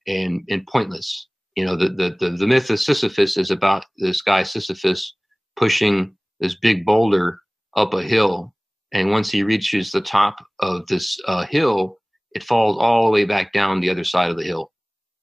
and and pointless. You know, the the the, the myth of Sisyphus is about this guy Sisyphus pushing this big boulder up a hill, and once he reaches the top of this uh, hill, it falls all the way back down the other side of the hill,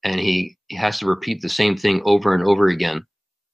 and he, he has to repeat the same thing over and over again,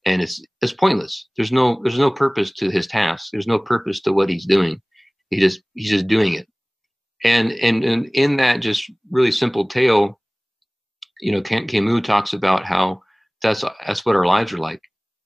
and it's it's pointless. There's no there's no purpose to his task. There's no purpose to what he's doing. He just he's just doing it, and and, and in that just really simple tale, you know, Camus talks about how that's that's what our lives are like.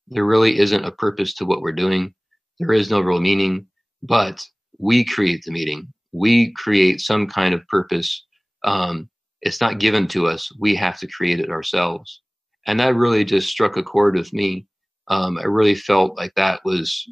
There really isn't a purpose to what we're doing. There is no real meaning, but we create the meaning. We create some kind of purpose. Um, it's not given to us. We have to create it ourselves. And that really just struck a chord with me. Um, I really felt like that was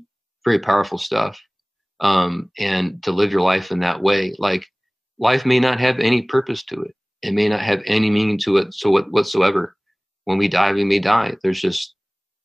very powerful stuff. Um, and to live your life in that way, like life may not have any purpose to it it may not have any meaning to it so what, whatsoever when we die we may die there's just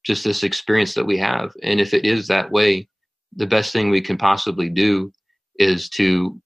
just this experience that we have. And if it is that way the best thing we can possibly do is to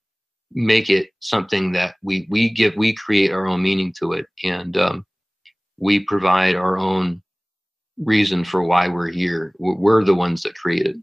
make it something that we we give we create our own meaning to it. And um, we provide our own reason for why we're here. We're the ones that created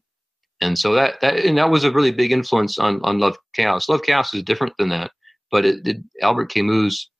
and so that that and that was a really big influence on on love chaos. Love chaos is different than that but it, it albert camus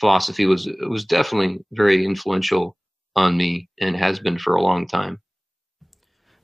philosophy was was definitely very influential on me and has been for a long time.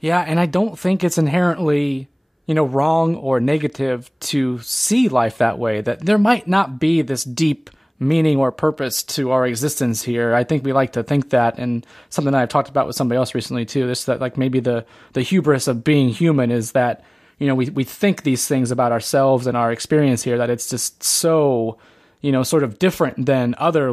Yeah, and I don't think it's inherently, you know, wrong or negative to see life that way. That there might not be this deep meaning or purpose to our existence here. I think we like to think that, and something that I've talked about with somebody else recently too. This that like maybe the the hubris of being human is that you know we we think these things about ourselves and our experience here that it's just so you know, sort of different than other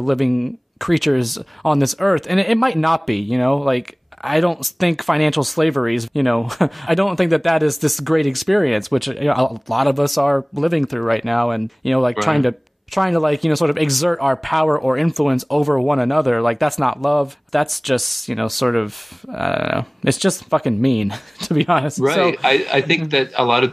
living creatures on this earth. And it, it might not be, you know, like I don't think financial slavery is, you know, I don't think that that is this great experience, which you know, a lot of us are living through right now. And, you know, like right. trying to, trying to like, you know, sort of exert our power or influence over one another. Like that's not love. That's just, you know, sort of, I don't know. It's just fucking mean, to be honest. Right. So, I, I think that a lot of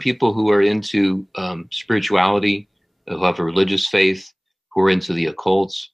people who are into um, spirituality, who have a religious faith, who are into the occults,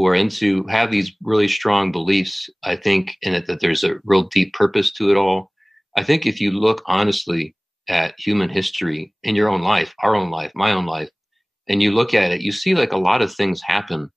who are into have these really strong beliefs. I think in it that there's a real deep purpose to it all. I think if you look honestly at human history in your own life, our own life, my own life, and you look at it, you see like a lot of things happen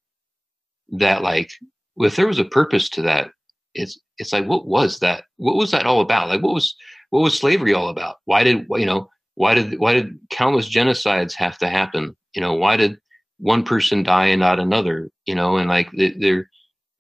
that like if there was a purpose to that, it's it's like what was that? What was that all about? Like what was what was slavery all about? Why did you know why did why did countless genocides have to happen? You know, why did one person die and not another you know and like they're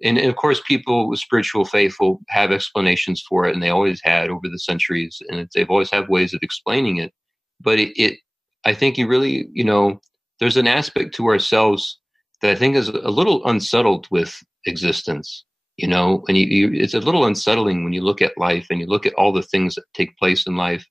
and of course people with spiritual faith will have explanations for it and they always had over the centuries and they've always have ways of explaining it. But it, it i think you really you know there's an aspect to ourselves that i think is a little unsettled with existence you know? And you, you, it's a little unsettling when you look at life and you look at all the things that take place in life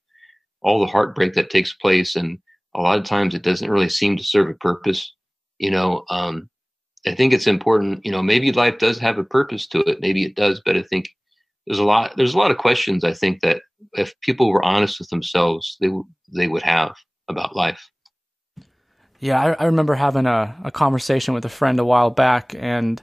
all the heartbreak that takes place and a lot of times it doesn't really seem to serve a purpose you know um, i think it's important you know maybe life does have a purpose to it. Maybe it does but i think there's a lot there's a lot of questions i think that if people were honest with themselves they they would have about life. Yeah i, I remember having a, a conversation with a friend a while back and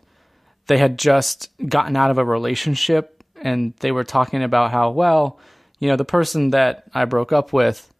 they had just gotten out of a relationship and they were talking about how well you know the person that i broke up with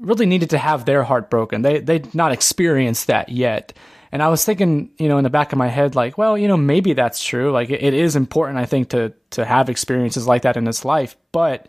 really needed to have their heart broken. They they'd not experienced that yet. And I was thinking, you know, in the back of my head, like, well, you know, maybe that's true. Like, it, it is important, I think, to to have experiences like that in this life. But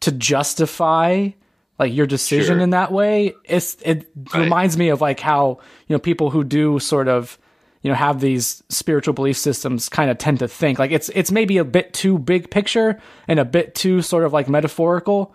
to justify like your decision sure. in that way, it's it right. reminds me of like how you know people who do sort of you know have these spiritual belief systems kind of tend to think like it's it's maybe a bit too big picture and a bit too sort of like metaphorical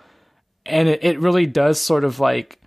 and it, it really does sort of like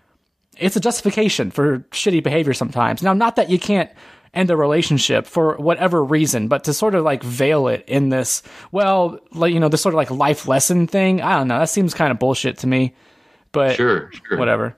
it's a justification for shitty behavior sometimes. Now, not that you can't end a relationship for whatever reason, but to sort of like veil it in this, well, like, you know, this sort of like life lesson thing. I don't know. That seems kind of bullshit to me, but sure, sure. whatever.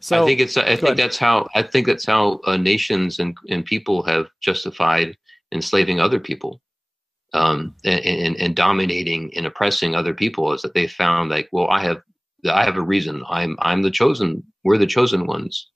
So I think it's, I think ahead. that's how, I think that's how uh, nations and, and people have justified enslaving other people. Um, and, and, and dominating and oppressing other people is that they found like, well, I have I have a reason. I'm I'm the chosen. We're the chosen ones,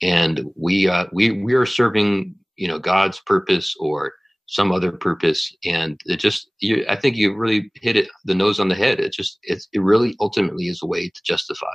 and we uh, we we are serving you know God's purpose or some other purpose. And it just, you, I think you really hit it the nose on the head. It just, it's, it really ultimately is a way to justify,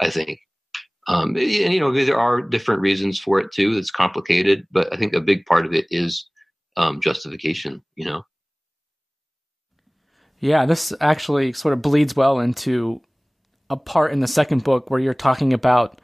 I think. Um, and, you know, there are different reasons for it too. It's complicated, but I think a big part of it is um, justification, you know? Yeah, this actually sort of bleeds well into a part in the second book where you're talking about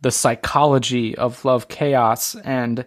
the psychology of love chaos and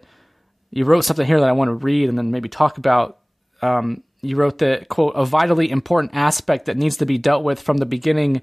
you wrote something here that I want to read and then maybe talk about. Um, you wrote that, quote, a vitally important aspect that needs to be dealt with from the beginning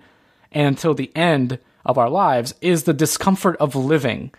and until the end of our lives is the discomfort of living.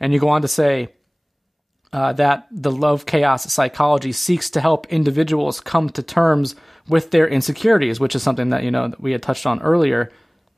And you go on to say uh, that the love chaos psychology seeks to help individuals come to terms with their insecurities, which is something that, you know, that we had touched on earlier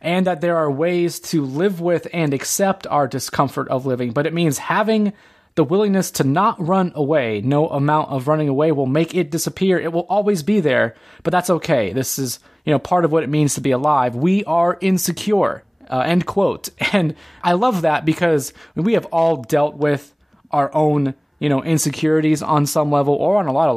and that there are ways to live with and accept our discomfort of living, but it means having the willingness to not run away. No amount of running away will make it disappear. It will always be there, but that's okay. This is, you know, part of what it means to be alive. We are insecure. Uh, end quote. And I love that because we have all dealt with our own, you know, insecurities on some level or on a lot of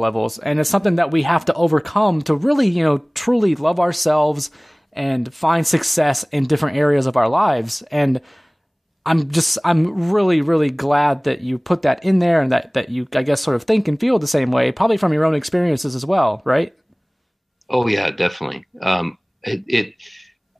levels. And it's something that we have to overcome to really, you know, truly love ourselves and find success in different areas of our lives. And I'm just I'm really really glad that you put that in there and that that you I guess sort of think and feel the same way, probably from your own experiences as well, right? Oh yeah, definitely. Um, it, it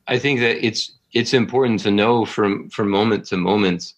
I think that it's it's important to know from from moment to moment.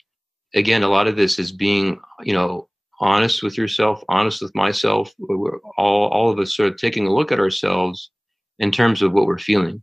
Again, a lot of this is being you know honest with yourself, honest with myself. We're all all of us sort of taking a look at ourselves in terms of what we're feeling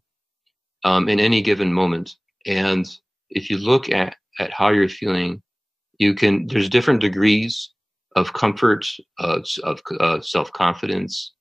um, in any given moment. And if you look at at how you're feeling, you can. There's different degrees of comfort, of of uh, self confidence,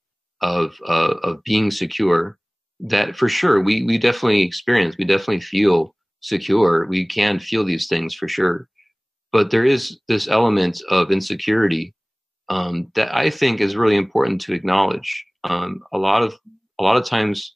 of uh, of being secure. That for sure we we definitely experience. We definitely feel secure. We can feel these things for sure. But there is this element of insecurity um, that I think is really important to acknowledge. Um, a lot of a lot of times,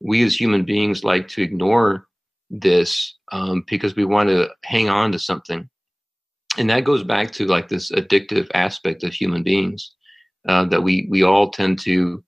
we as human beings like to ignore this um, because we want to hang on to something. And that goes back to like this addictive aspect of human beings uh, that we we all tend to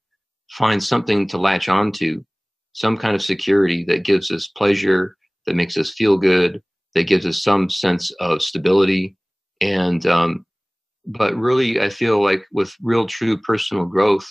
find something to latch onto some kind of security that gives us pleasure that makes us feel good that gives us some sense of stability. And um, but really i feel like with real true personal growth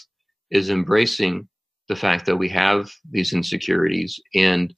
is embracing the fact that we have these insecurities and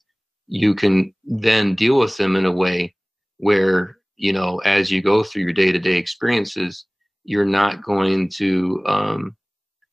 you can then deal with them in a way where you know as you go through your day-to-day experiences you're not going to um,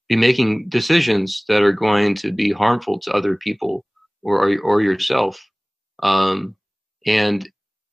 be making decisions that are going to be harmful to other people or or, or yourself. Um, and,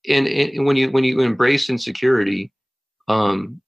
and and when you when you embrace insecurity um,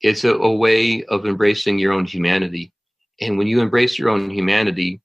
it's a, a way of embracing your own humanity and when you embrace your own humanity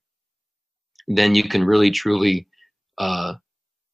then you can really truly uh,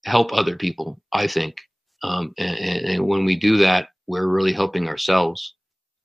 help other people. I think, um, and, and, when we do that, we're really helping ourselves.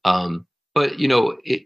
Um, but you know, it,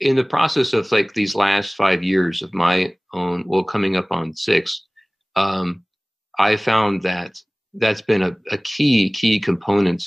in the process of like these last five years of my own, well, coming up on six, um, I found that that's been a, a, key key component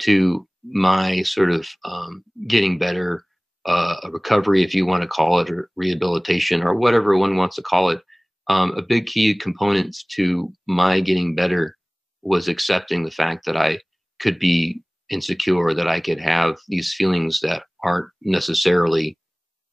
to my sort of um, getting better, uh, a recovery, if you want to call it, or rehabilitation, or whatever one wants to call it um, a big key component to my getting better was accepting the fact that I could be insecure, that I could have these feelings that aren't necessarily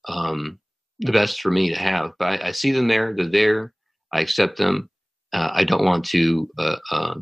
um, the best for me to have. But I, I, see them there; they're there. I accept them. Uh, I don't want to uh, uh,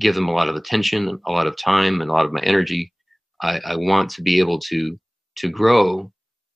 give them a lot of attention, a lot of time, and a lot of my energy. I, I want to be able to to grow.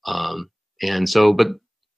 Um, and so, but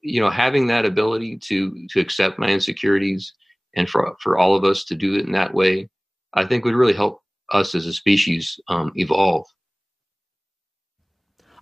you know having that ability to to accept my insecurities and for for all of us to do it in that way i think would really help us as a species um, evolve.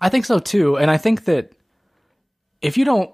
I think so too. And i think that if you don't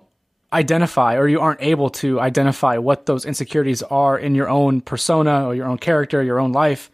identify or you aren't able to identify what those insecurities are in your own persona or your own character your own life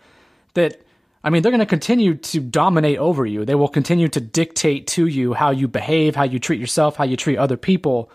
that I mean, they're going to continue to dominate over you. They will continue to dictate to you how you behave, how you treat yourself, how you treat other people.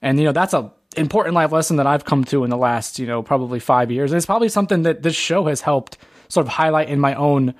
And, you know, that's a important life lesson that I've come to in the last, you know, probably five years. And it's probably something that this show has helped sort of highlight in my own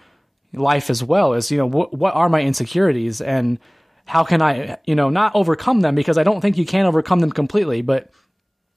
life as well is, you know, what, what are my insecurities? And how can I, you know, not overcome them because I don't think you can overcome them completely, but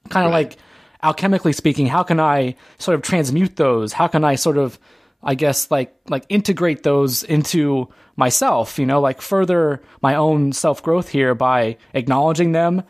kind of right. like alchemically speaking, how can I sort of transmute those? How can I sort of, I guess, like like integrate those into myself? You know, like further my own self growth here by acknowledging them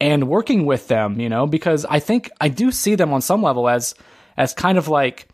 and working with them. You know, because I think I do see them on some level as as kind of like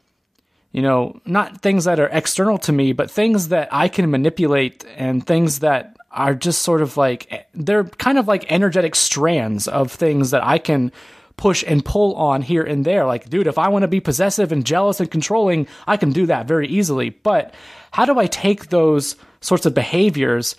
you know, not things that are external to me, but things that I can manipulate and things that are just sort of like eh, they're kind of like energetic strands of things that I can push and pull on here and there. Like, dude, if I want to be possessive and jealous and controlling, I can do that very easily. But how do I take those sorts of behaviors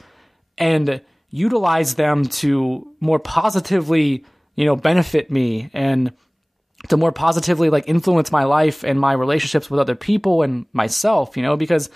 and utilize them to more positively, you know, benefit me and to more positively like influence my life and my relationships with other people and myself, you know, because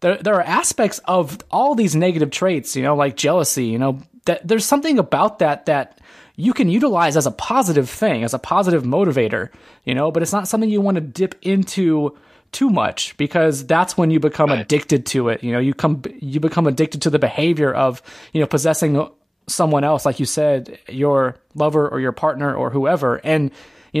there there are aspects of all these negative traits, you know, like jealousy, you know, that there's something about that that you can utilize as a positive thing, as a positive motivator, you know, but it's not something you want to dip into too much because that's when you become right. addicted to it. You know, you come you become addicted to the behavior of, you know, possessing someone else like you said, your lover or your partner or whoever. And you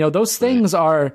know, those things right. are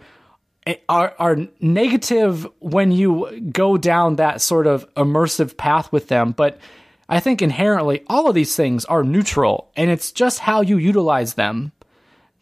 are are negative when you go down that sort of immersive path with them, but I think inherently all of these things are neutral and it's just how you utilize them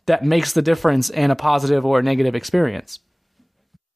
that makes the difference in a positive or a negative experience.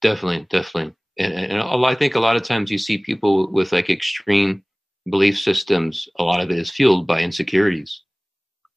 Definitely, definitely. And, and I think a lot of times you see people with like extreme belief systems, a lot of it is fueled by insecurities.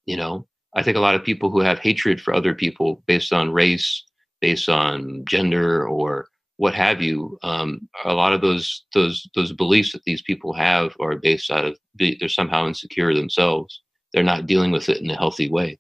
You know, I think a lot of people who have hatred for other people based on race, based on gender or what have you. Um, a lot of those those those beliefs that these people have are based out of they're somehow insecure themselves. They're not dealing with it in a healthy way.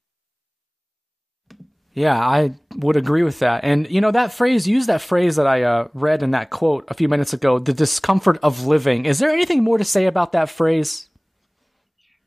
Yeah, I would agree with that. And you know that phrase, use that phrase that I uh, read in that quote a few minutes ago, the discomfort of living. Is there anything more to say about that phrase?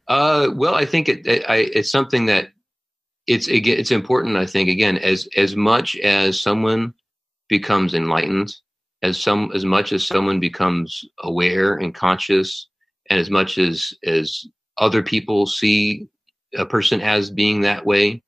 Uh, well, I think it, it I, it's something that it's it's important. I think again, as as much as someone becomes enlightened, as some as much as someone becomes aware and conscious, and as much as as other people see a person as being that way,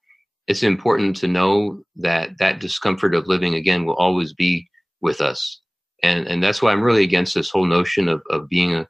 it's important to know that that discomfort of living again will always be with us. And and that's why I'm really against this whole notion of of being a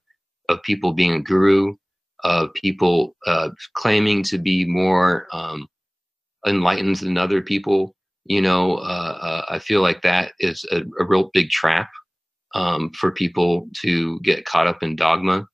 of people being a guru, of people uh, claiming to be more um, enlightened than other people you know, uh, uh, I feel like that is a, a real big trap um, for people to get caught up in dogma.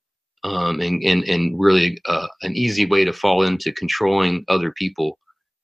Um, and, and, and really uh, an easy way to fall into controlling other people.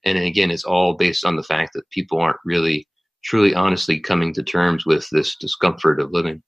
And again, it's all based on the fact that people aren't really, truly, honestly coming to terms with this discomfort of living.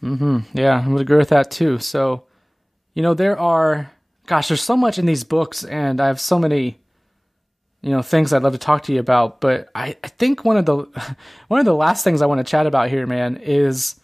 Hmm. Yeah, I would agree with that too. So, you know, there are, gosh, there's so much in these books, and I have so many you know things I'd love to talk to you about. But I, I think one of the one of the last things I want to chat about here, man, is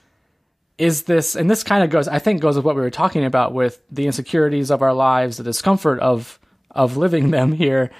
is this and this kind of goes I think goes with what we were talking about with the insecurities of our lives, the discomfort of of living them here.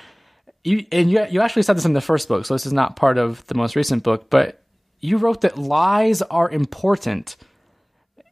You and you you actually said this in the first book, so this is not part of the most recent book, but you wrote that lies are important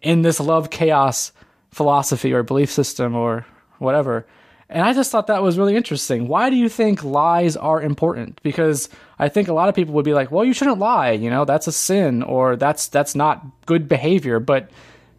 in this love chaos philosophy or belief system or whatever. And I just thought that was really interesting. Why do you think lies are important? Because I think a lot of people would be like, "Well, you shouldn't lie, you know, that's a sin or that's that's not good behavior." But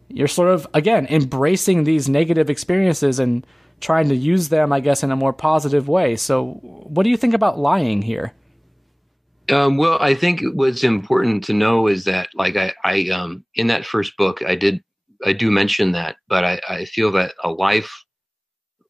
you're sort of again embracing these negative experiences and trying to use them, I guess, in a more positive way. So, what do you think about lying here? Um, well, I think what's important to know is that, like, I, I um, in that first book, I did, I do mention that, but I, I feel that a life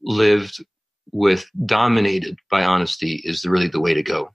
lived with dominated by honesty is really the way to go.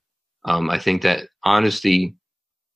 Um, I think that honesty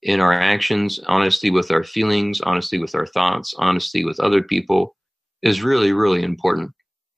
in our actions, honesty with our feelings, honesty with our thoughts, honesty with other people is really, really important.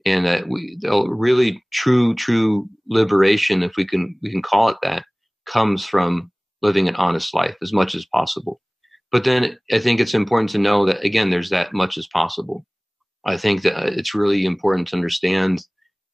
And that we really true, true liberation, if we can we can call it that, comes from living an honest life as much as possible. But then I think it's important to know that again, there's that much as possible. I think that uh, it's really important to understand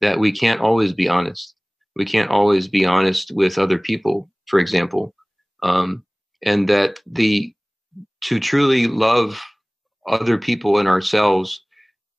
that we can't always be honest. We can't always be honest with other people, for example, um, and that the to truly love other people and ourselves,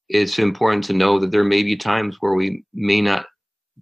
it's important to know that there may be times where we may not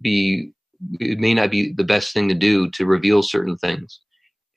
be it may not be the best thing to do to reveal certain things.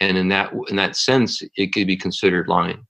And in that in that sense it could be considered lying.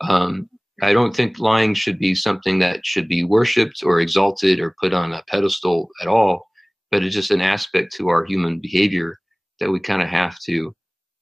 Um, i don't think lying should be something that should be worshipped or exalted or put on a pedestal at all but it's just an aspect to our human behavior that we kind of have to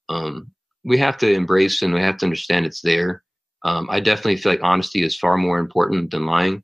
um, we have to embrace and we have to understand it's there um, i definitely feel like honesty is far more important than lying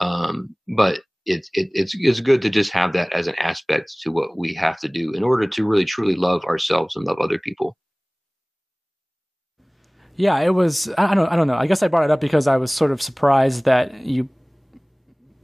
um, but it's it, it's it's good to just have that as an aspect to what we have to do in order to really truly love ourselves and love other people. Yeah, it was. I don't. I don't know. I guess I brought it up because I was sort of surprised that you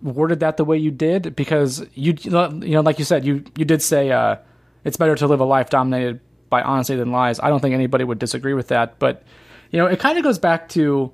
worded that the way you did because you you know like you said you you did say uh, it's better to live a life dominated by honesty than lies. I don't think anybody would disagree with that, but you know it kind of goes back to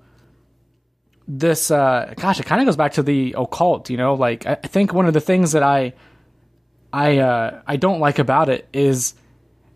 this uh gosh it kind of goes back to the occult you know like i think one of the things that i i uh i don't like about it is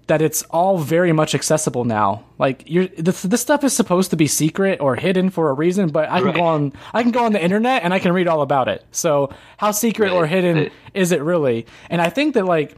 that it's all very much accessible now like you're this, this stuff is supposed to be secret or hidden for a reason but i can right. go on i can go on the internet and i can read all about it so how secret right. or hidden right. is it really and i think that like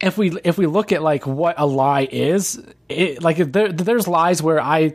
if we if we look at like what a lie is it like there, there's lies where i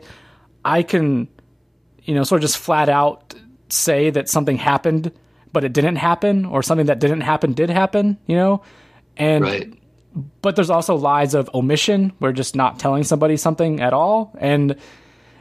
i can you know, sort of just flat out say that something happened, but it didn't happen, or something that didn't happen did happen, you know? And, right. But there's also lies of omission, where just not telling somebody something at all. And,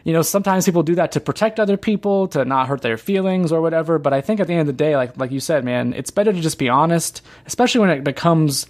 you know, sometimes people do that to protect other people, to not hurt their feelings or whatever. But I think at the end of the day, like, like you said, man, it's better to just be honest, especially when it becomes,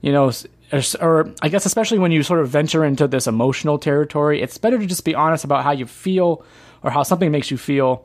you know, or, or, I guess especially when you sort of venture into this emotional territory, it's better to just be honest about how you feel or how something makes you feel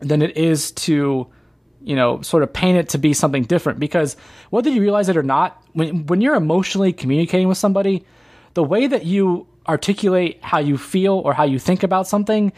than it is to you know sort of paint it to be something different. Because whether you realize it or not when when you're emotionally communicating with somebody the way that you articulate how you feel or how you think about something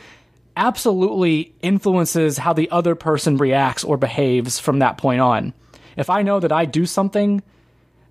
absolutely influences how the other person reacts or behaves from that point on. If i know that i do something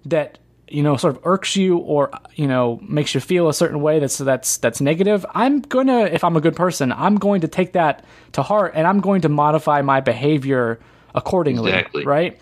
that you know sort of irks you or you know makes you feel a certain way that's that's that's negative i'm gonna if i'm a good person i'm going to take that to heart and i'm going to modify my behavior accordingly exactly. right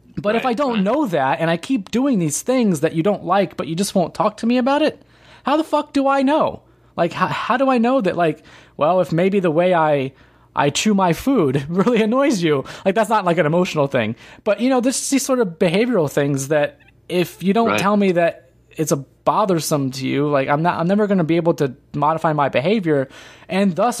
but right, if i don't right. know that and i keep doing these things that you don't like but you just won't talk to me about it how the fuck do i know like how, how do i know that like well if maybe the way i I chew my food really annoys you. Like that's not like an emotional thing, but you know, this these sort of behavioral things that if you don't right. tell me that it's a bothersome to you. Like i'm not i'm never going to be able to modify my behavior. And thus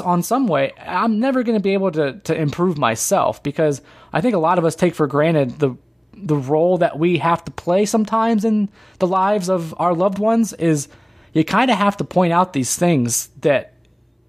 on some way i'm never going to be able to to improve myself because i think a lot of us take for granted the the role that we have to play sometimes in the lives of our loved ones is you kind of have to point out these things that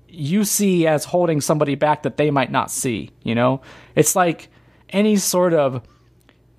you see as holding somebody back that they might not see you know? It's like any sort of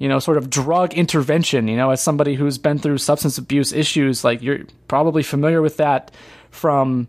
you know, sort of drug intervention, you know, as somebody who's been through substance abuse issues, like you're probably familiar with that from,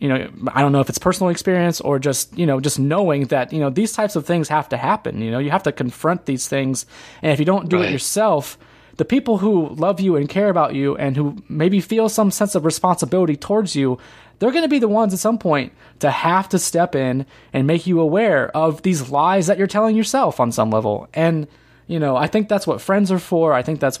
you know, I don't know if it's personal experience or just, you know, just knowing that, you know, these types of things have to happen. You know, you have to confront these things. And if you don't do right. it yourself, the people who love you and care about you and who maybe feel some sense of responsibility towards you, they're going to be the ones at some point to have to step in and make you aware of these lies that you're telling yourself on some level. And, you know, I think that's what friends are for. I think that's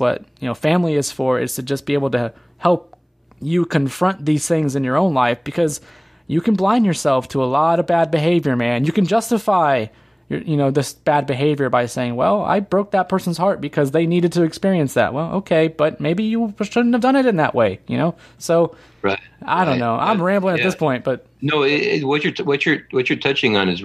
what, you know, family is for, is to just be able to help you confront these things in your own life because you can blind yourself to a lot of bad behavior, man. You can justify your, you know, this bad behavior by saying, well, I broke that person's heart because they needed to experience that. Well, okay, but maybe you shouldn't have done it in that way, you know? So, right. I don't right. know. I'm uh, rambling yeah. at this point, but no, it, it, what you're, what you're, what you're touching on is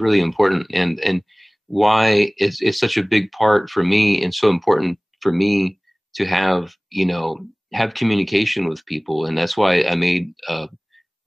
really important. And, and, why it's, it's such a big part for me and so important for me to have you know have communication with people. And that's why i made uh,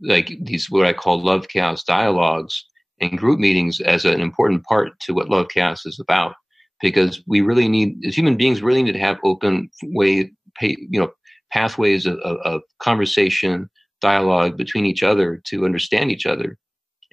like these what i call love chaos dialogues and group meetings as an important part to what love chaos is about. Because we really need as human beings really need to have open way pay, you know pathways of, of, of, conversation dialogue between each other to understand each other.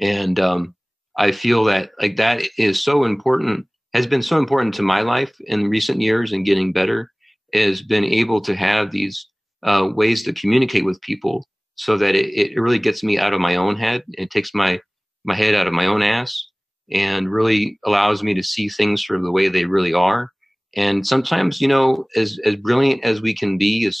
And um, I feel that like that is so important, has been so important to my life in recent years and getting better, is been able to have these uh, ways to communicate with people so that it, it really gets me out of my own head. It takes my my head out of my own ass and really allows me to see things for the way they really are. And sometimes, you know, as as brilliant as we can be, as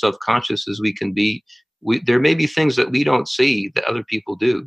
self conscious as we can be, we, there may be things that we don't see that other people do,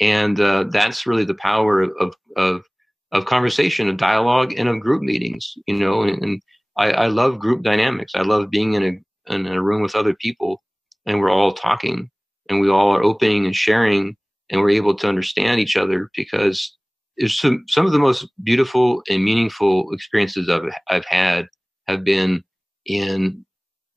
and uh, that's really the power of of of conversation, of dialogue, and of group meetings. You know, and, and I, I, love group dynamics. I love being in a in a room with other people, and we're all talking, and we all are opening and sharing, and we're able to understand each other because it's some some of the most beautiful and meaningful experiences I've I've had have been in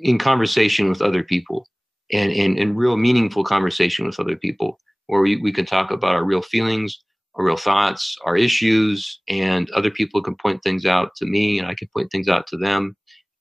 in conversation with other people and in, in real meaningful conversation with other people where we, we can talk about our real feelings our real thoughts, our issues, and other people can point things out to me, and I can point things out to them,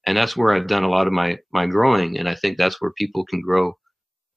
and that's where I've done a lot of my my growing, and I think that's where people can grow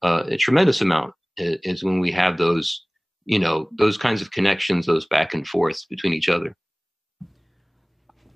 uh, a tremendous amount is when we have those, you know, those kinds of connections, those back and forths between each other.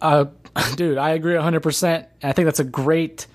Uh, dude, I agree 100%. I think that's a great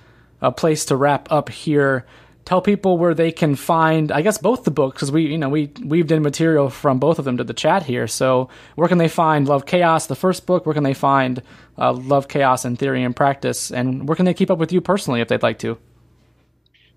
uh, place to wrap up here tell people where they can find i guess both the books because we you know we weaved in material from both of them to the chat here. So where can they find love chaos the first book? Where can they find uh, love chaos in theory and practice? And where can they keep up with you personally if they'd like to?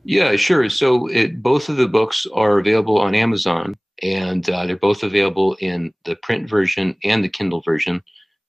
Yeah sure. So it, both of the books are available on amazon and uh, they're both available in the print version and the kindle version.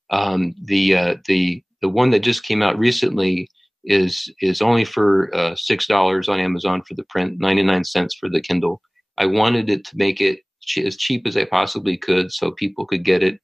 Um, the uh, the the one that just came out recently is is only for uh, six dollars on Amazon for the print, ninety nine cents for the Kindle. I wanted it to make it ch- as cheap as I possibly could, so people could get it.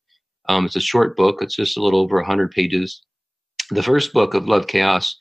Um, it's a short book; it's just a little over hundred pages. The first book of Love Chaos,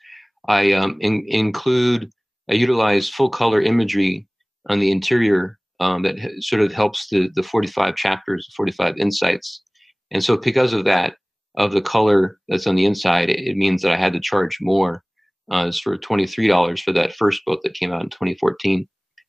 I um, in- include I utilize full color imagery on the interior um, that sort of helps the the forty five chapters, forty five insights, and so because of that, of the color that's on the inside, it means that I had to charge more uh, is for $23 for that first book that came out in 2014.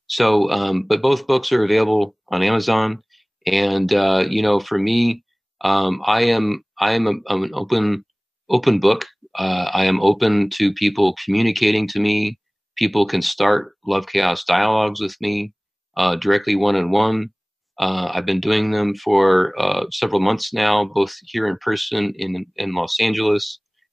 So, um, but both books are available on Amazon. And, uh, you know, for me, um, I am, I am a, I'm an open, open book. Uh, I am open to people communicating to me. People can start Love Chaos dialogues with me uh, directly one on one. I've been doing them for uh, several months now, both here in person in in Los Angeles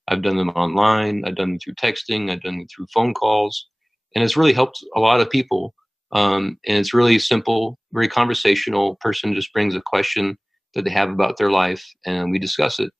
I've done them online. I've done them through texting. I've done them through phone calls, and it's really helped a lot of people. Um, and it's really simple, very conversational. Person just brings a question that they have about their life, and we discuss it.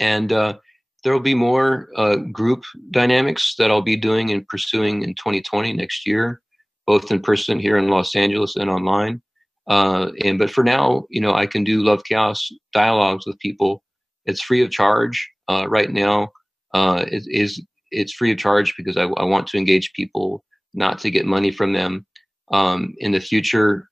And uh, there will be more uh, group dynamics that I'll be doing and pursuing in 2020 next year, both in person here in Los Angeles and online. Uh, and but for now, you know, I can do Love Chaos dialogues with people. It's free of charge uh, right now uh, is, is it's free of charge because I, I, want to engage people, not to get money from them. Um, in the future,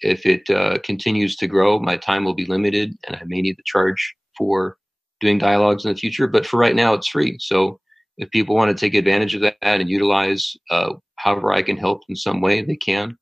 if it uh, continues to grow, my time will be limited, and I may need to charge for doing dialogues in the future. But for right now, it's free. So if people want to take advantage of that and utilize uh, however I can help in some way, they can.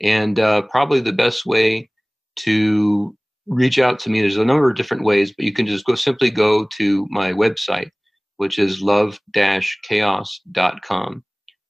And uh, probably the best way to reach out to me. There's a number of different ways, but you can just go simply go to my website, which is love-chaos.com.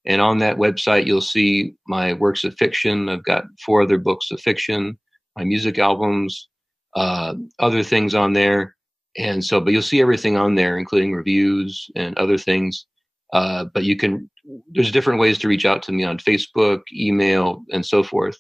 And on that website, you'll see my works of fiction. I've got four other books of fiction, my music albums, uh, other things on there. And so, but you'll see everything on there, including reviews and other things. Uh, but you can, there's different ways to reach out to me on Facebook, email, and so forth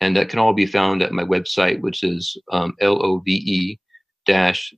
and that can all be found at my website, which is um, love dash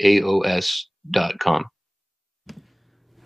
chaos dot com.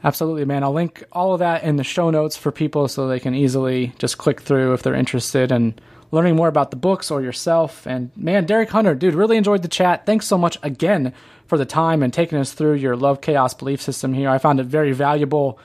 Absolutely, man. I'll link all of that in the show notes for people so they can easily just click through if they're interested in learning more about the books or yourself. And man, Derek Hunter, dude, really enjoyed the chat. Thanks so much again for the time and taking us through your love chaos belief system here. I found it very valuable,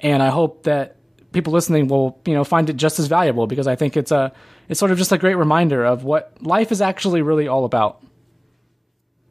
and I hope that people listening will you know find it just as valuable because I think it's a it's sort of just a great reminder of what life is actually really all about.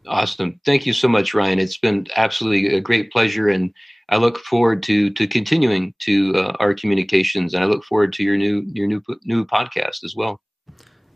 Awesome. Thank you so much, Ryan. It's been absolutely a great pleasure, and I look forward to to continuing to uh, our communications, and I look forward to your new your new new podcast as well.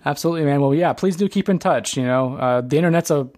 Absolutely, man. Well, yeah, please do keep in touch. You know, uh, the internet's a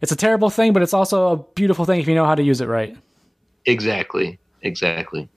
it's a terrible thing, but it's also a beautiful thing if you know how to use it right. Exactly. Exactly.